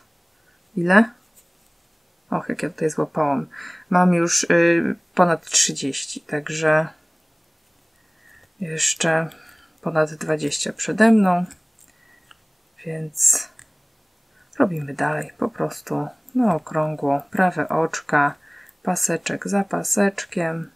ile? Och, jak ja tutaj złapałam. Mam już y, ponad 30, także jeszcze ponad 20 przede mną, więc Robimy dalej po prostu na okrągło prawe oczka, paseczek za paseczkiem.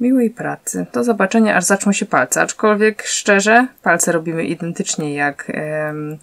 Miłej pracy. Do zobaczenia, aż zaczną się palce. Aczkolwiek szczerze, palce robimy identycznie jak em,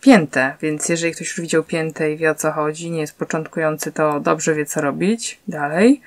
piętę, więc jeżeli ktoś już widział piętę i wie o co chodzi, nie jest początkujący, to dobrze wie co robić dalej,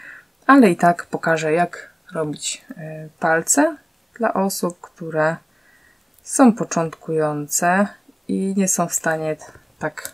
ale i tak pokażę jak robić e, palce dla osób, które są początkujące i nie są w stanie tak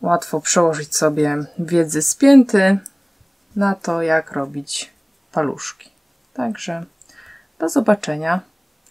łatwo przełożyć sobie wiedzy z pięty na to, jak robić paluszki. Także do zobaczenia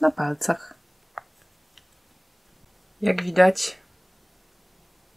na palcach. Jak widać,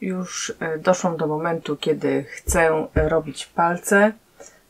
już e, doszłam do momentu, kiedy chcę robić palce.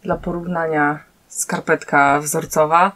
Dla porównania skarpetka wzorcowa,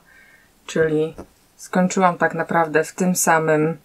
czyli skończyłam tak naprawdę w tym samym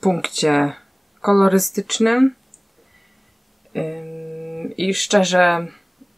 punkcie kolorystycznym. Y, I szczerze,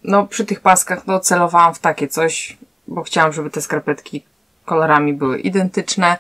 no przy tych paskach no celowałam w takie coś, bo chciałam, żeby te skarpetki kolorami były identyczne.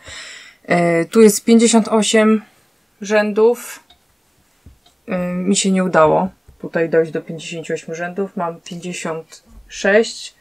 Y, tu jest 58 rzędów. Mi się nie udało tutaj dojść do 58 rzędów. Mam 56,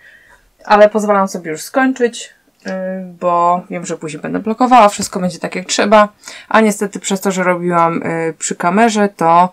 ale pozwalam sobie już skończyć. Y, bo wiem, że później będę blokowała, wszystko będzie tak jak trzeba, a niestety przez to, że robiłam y, przy kamerze, to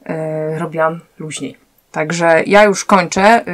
y, robiłam luźniej. Także ja już kończę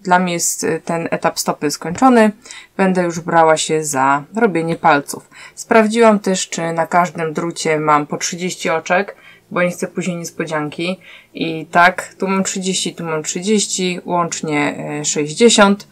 dla mnie jest ten etap stopy skończony. Będę już brała się za robienie palców. Sprawdziłam też, czy na każdym drucie mam po 30 oczek, bo nie chcę później niespodzianki. I tak, tu mam 30, tu mam 30, łącznie 60, y,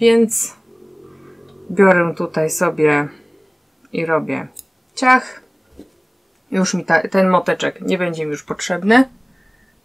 więc biorę tutaj sobie i robię ciach. Już mi ta, ten moteczek nie będzie mi już potrzebny.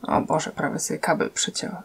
O Boże, prawie sobie kabel przecięłam.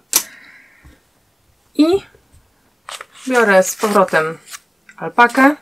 I biorę z powrotem alpakę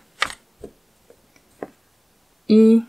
i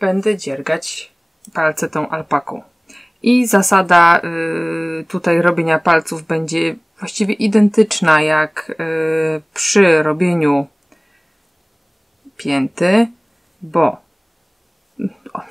będę dziergać palce tą alpaką. I zasada y, tutaj robienia palców będzie właściwie identyczna jak y, przy robieniu pięty, bo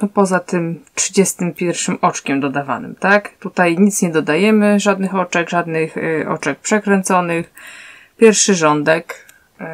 no poza tym 31 oczkiem dodawanym, tak? Tutaj nic nie dodajemy, żadnych oczek, żadnych y, oczek przekręconych. Pierwszy rządek. Y,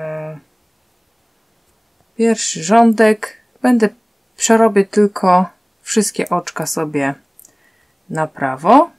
pierwszy rządek. Będę, przerobię tylko wszystkie oczka sobie na prawo.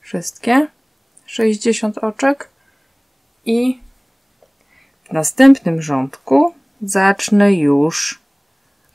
Wszystkie. 60 oczek. I w następnym rządku zacznę już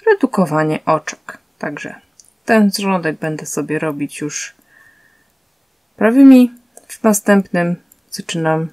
redukowanie oczek. Także ten rządek będę sobie robić już prawymi. W następnym zaczynam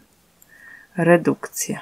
redukcję.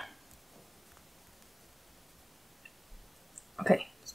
Ok,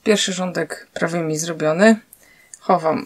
pierwszy rządek prawymi zrobiony. Chowam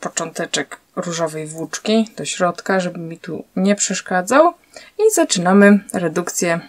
począteczek różowej włóczki do środka, żeby mi tu nie przeszkadzał. I zaczynamy redukcję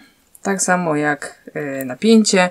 tak samo jak y, napięcie.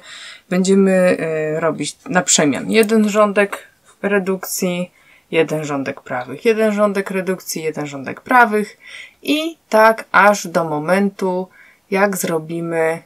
Będziemy y, robić na przemian jeden rządek redukcji, jeden rządek prawych, jeden rządek redukcji, jeden rządek prawych i tak aż do momentu, jak zrobimy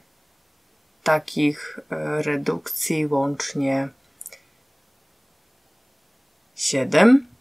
takich y, redukcji łącznie 7.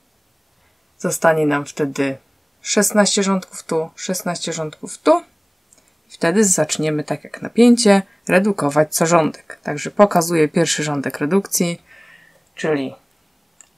Zostanie nam wtedy 16 rządków tu, 16 rządków tu Wtedy zaczniemy, tak jak napięcie, redukować co rządek. Także pokazuję pierwszy rządek redukcji, czyli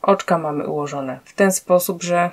oczka mamy ułożone w ten sposób, że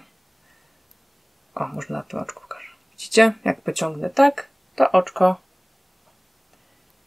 o, może na tym oczku pokażę. Widzicie? Jak pociągnę tak, to oczko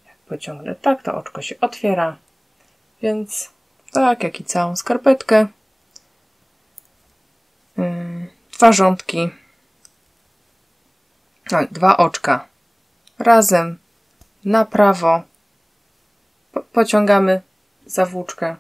jak pociągnę tak, to oczko się otwiera. Więc tak, jak i całą skarpetkę. Dwa rządki. No, dwa oczka razem na prawo po pociągamy za włóczkę.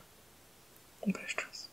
Jeszcze raz.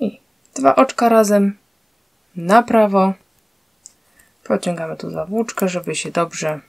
I dwa oczka razem na prawo. Pociągamy tu za włóczkę, żeby się dobrze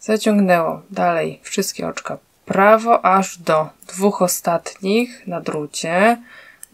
zaciągnęło. Dalej wszystkie oczka prawo, aż do dwóch ostatnich na drucie,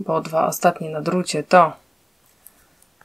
bo dwa ostatnie na drucie to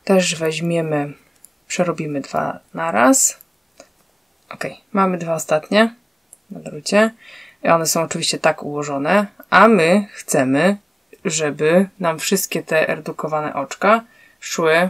też weźmiemy przerobimy dwa na raz. Ok, mamy dwa ostatnie na drucie. I one są oczywiście tak ułożone, a my chcemy, żeby nam wszystkie te redukowane oczka szły,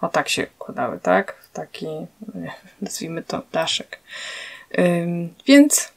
o tak się układały, tak? Taki, nazwijmy to daszek. Ym, więc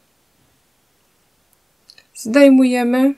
zdejmujemy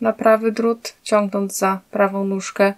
na prawy drut, ciągnąc za prawą nóżkę,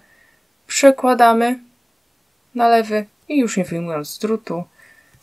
przekładamy na lewy i już nie wyjmując z drutu,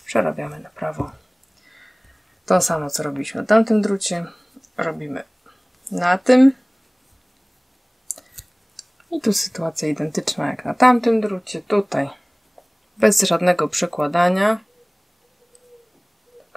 przerabiamy na prawo. To samo, co robiliśmy na tamtym drucie, robimy na tym. I tu sytuacja identyczna jak na tamtym drucie. Tutaj bez żadnego przekładania.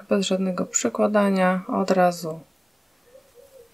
Bez żadnego przekładania. Od razu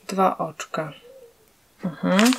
dwa oczka. Mhm.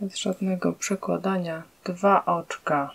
bez żadnego przekładania dwa oczka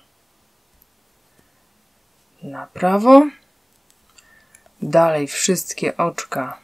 na prawo. Dalej wszystkie oczka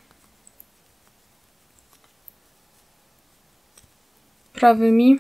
prawymi,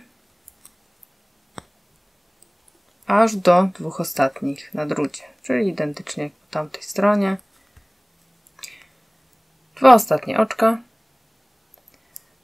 aż do dwóch ostatnich na drucie, czyli identycznie jak po tamtej stronie. Dwa ostatnie oczka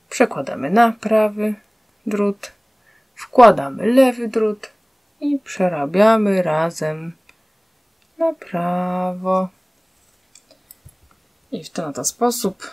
przekładamy na prawy drut Wkładamy lewy drut i przerabiamy razem na prawo. I w ten oto sposób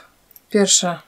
pierwsza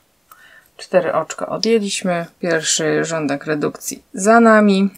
Cztery oczka odjęliśmy. Pierwszy rządek redukcji za nami.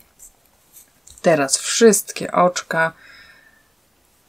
Teraz wszystkie oczka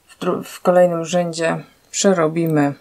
w, w kolejnym rzędzie przerobimy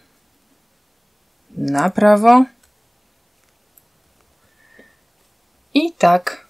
na prawo. I tak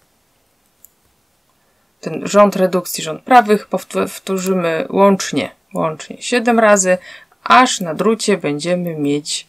ten rząd redukcji, rząd prawych powtórzymy łącznie, łącznie 7 razy, aż na drucie będziemy mieć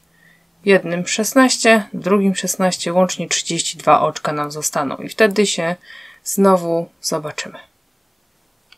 jednym 16, w drugim 16, łącznie 32 oczka nam zostaną i wtedy się znowu zobaczymy.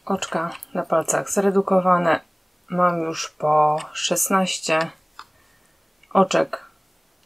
Oczka na palcach zredukowane. Mam już po 16 oczek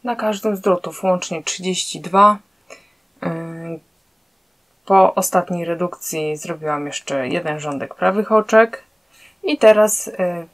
na każdym z drutów, łącznie 32. Po ostatniej redukcji zrobiłam jeszcze jeden rządek prawych oczek i teraz y,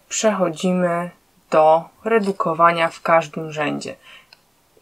przechodzimy do redukowania w każdym rzędzie.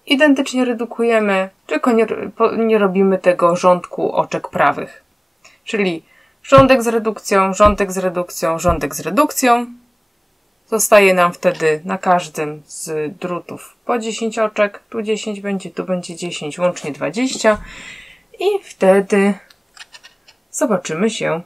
Identycznie redukujemy, tylko nie, nie robimy tego rządku oczek prawych. Czyli rządek z redukcją, rządek z redukcją, rządek z redukcją. Zostaje nam wtedy na każdym z drutów po 10 oczek. Tu 10 będzie, tu będzie 10, łącznie 20. I wtedy zobaczymy się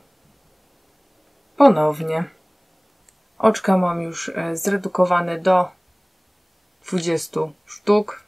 ponownie. Oczka mam już e, zredukowane do 20 sztuk.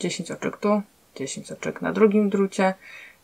10 oczek tu, 10 oczek na drugim drucie.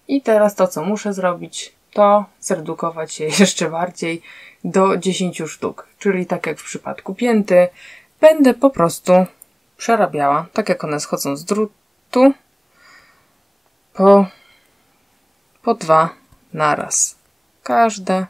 I teraz to, co muszę zrobić, to zredukować je jeszcze bardziej do 10 sztuk. Czyli tak jak w przypadku pięty, będę po prostu przerabiała, tak jak one schodzą z drutu, po, po dwa naraz. Każde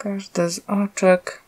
Każde z oczek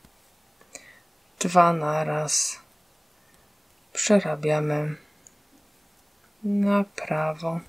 dwa naraz przerabiamy na prawo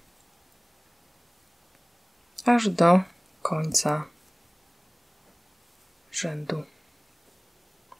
aż do końca rzędu.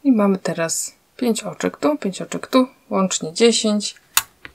I mamy teraz 5 oczek tu, 5 oczek tu, łącznie 10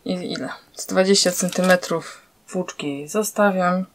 i ile? Z 20 cm włóczki zostawiam.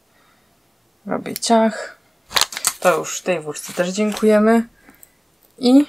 Robię ciach. To już tej włóczce też dziękujemy. I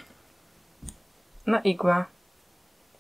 na igłę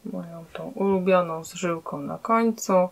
moją tą ulubioną z żyłką na końcu.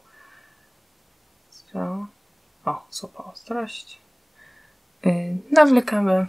O, sopa ostrość. Yy, nawlekamy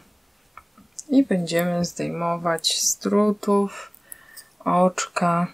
i będziemy zdejmować z drutów oczka,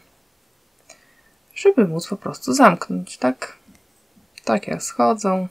żeby móc po prostu zamknąć, tak? Tak jak schodzą.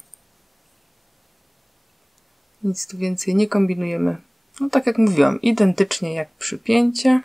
Nic tu więcej nie kombinujemy. No tak jak mówiłam, identycznie jak przypięcie.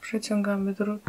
Przeciągamy drut.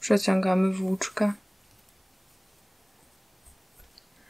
Przeciągamy włóczkę.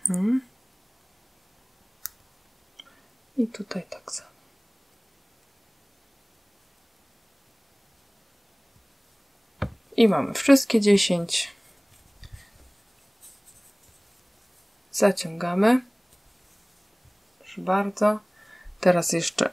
Hmm. I tutaj tak samo. I mamy wszystkie 10. Zaciągamy. Proszę bardzo. Teraz jeszcze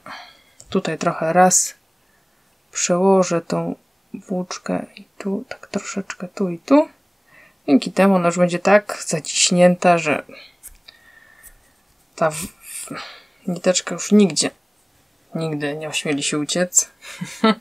tutaj trochę raz przełożę tą włóczkę i tu, tak troszeczkę tu i tu. Dzięki temu ona już będzie tak zaciśnięta, że ta niteczka już nigdzie, nigdy nie ośmieli się uciec.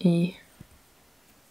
I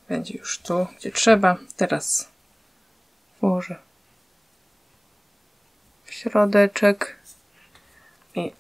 będzie już tu, gdzie trzeba. Teraz włożę w środeczek i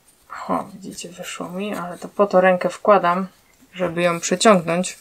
o, widzicie, wyszło mi, ale to po to rękę wkładam, żeby ją przeciągnąć.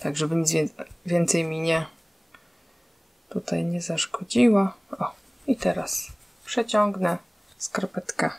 Tak, żeby nic więcej mi nie tutaj nie zaszkodziło. O, i teraz przeciągnę skarpetkę.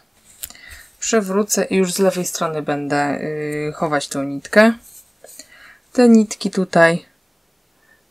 Przewrócę i już z lewej strony będę yy, chować tą nitkę. Te nitki tutaj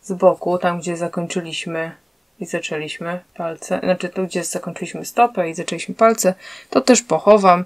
z boku, tam gdzie zakończyliśmy i zaczęliśmy palce, znaczy tu gdzie zakończyliśmy stopę i zaczęliśmy palce, to też pochowam,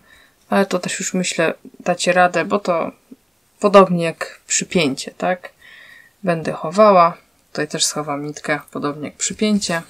ale to też już myślę dacie radę, bo to podobnie jak przypięcie, tak? Będę chowała. Tutaj też schowam nitkę, podobnie jak przypięcie.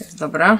Jest dobra.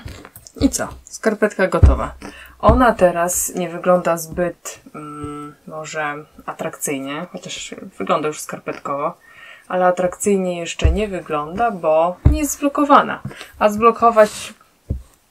I co? Skarpetka gotowa. Ona teraz nie wygląda zbyt mm, może atrakcyjnie, chociaż wygląda już skarpetkowo ale atrakcyjnie jeszcze nie wygląda, bo nie jest zblokowana. A zblokować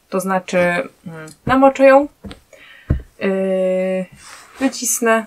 to znaczy mm, namoczę ją, yy, wycisnę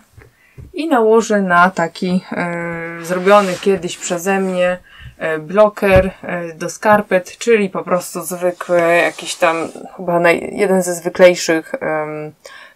i nałożę na taki e, zrobiony kiedyś przeze mnie bloker e, do skarpet, czyli po prostu zwykły, jakiś tam chyba naj, jeden ze zwyklejszych e,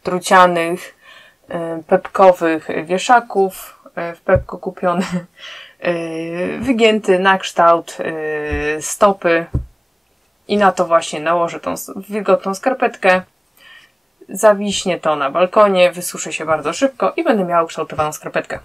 drucianych, e, pepkowych wieszaków, e, w pepko kupiony, e, wygięty na kształt e, stopy i na to właśnie nałożę tą wilgotną skarpetkę. Zawiśnie to na balkonie, wysuszy się bardzo szybko i będę miała ukształtowaną skarpetkę.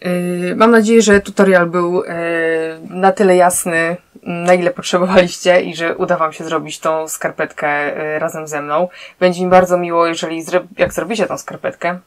Yy, Mam nadzieję, że tutorial był yy, na tyle jasny, na ile potrzebowaliście i że uda Wam się zrobić tą skarpetkę yy, razem ze mną. Będzie mi bardzo miło, jeżeli jak zrobicie tą skarpetkę,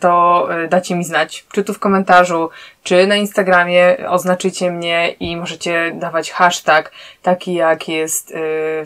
to dacie mi znać, czy tu w komentarzu, czy na Instagramie oznaczycie mnie i możecie dawać hashtag taki jak jest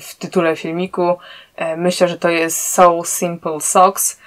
w tytule filmiku. Myślę, że to jest So Simple Socks.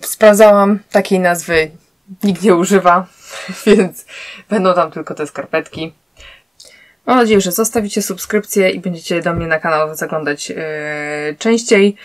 Sprawdzałam takiej nazwy, nikt nie używa, więc będą tam tylko te skarpetki. Mam nadzieję, że zostawicie subskrypcję i będziecie do mnie na kanał zaglądać yy, częściej.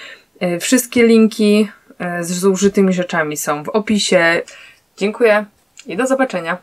Yy, wszystkie linki yy, z zużytymi rzeczami są w opisie. Dziękuję i do zobaczenia.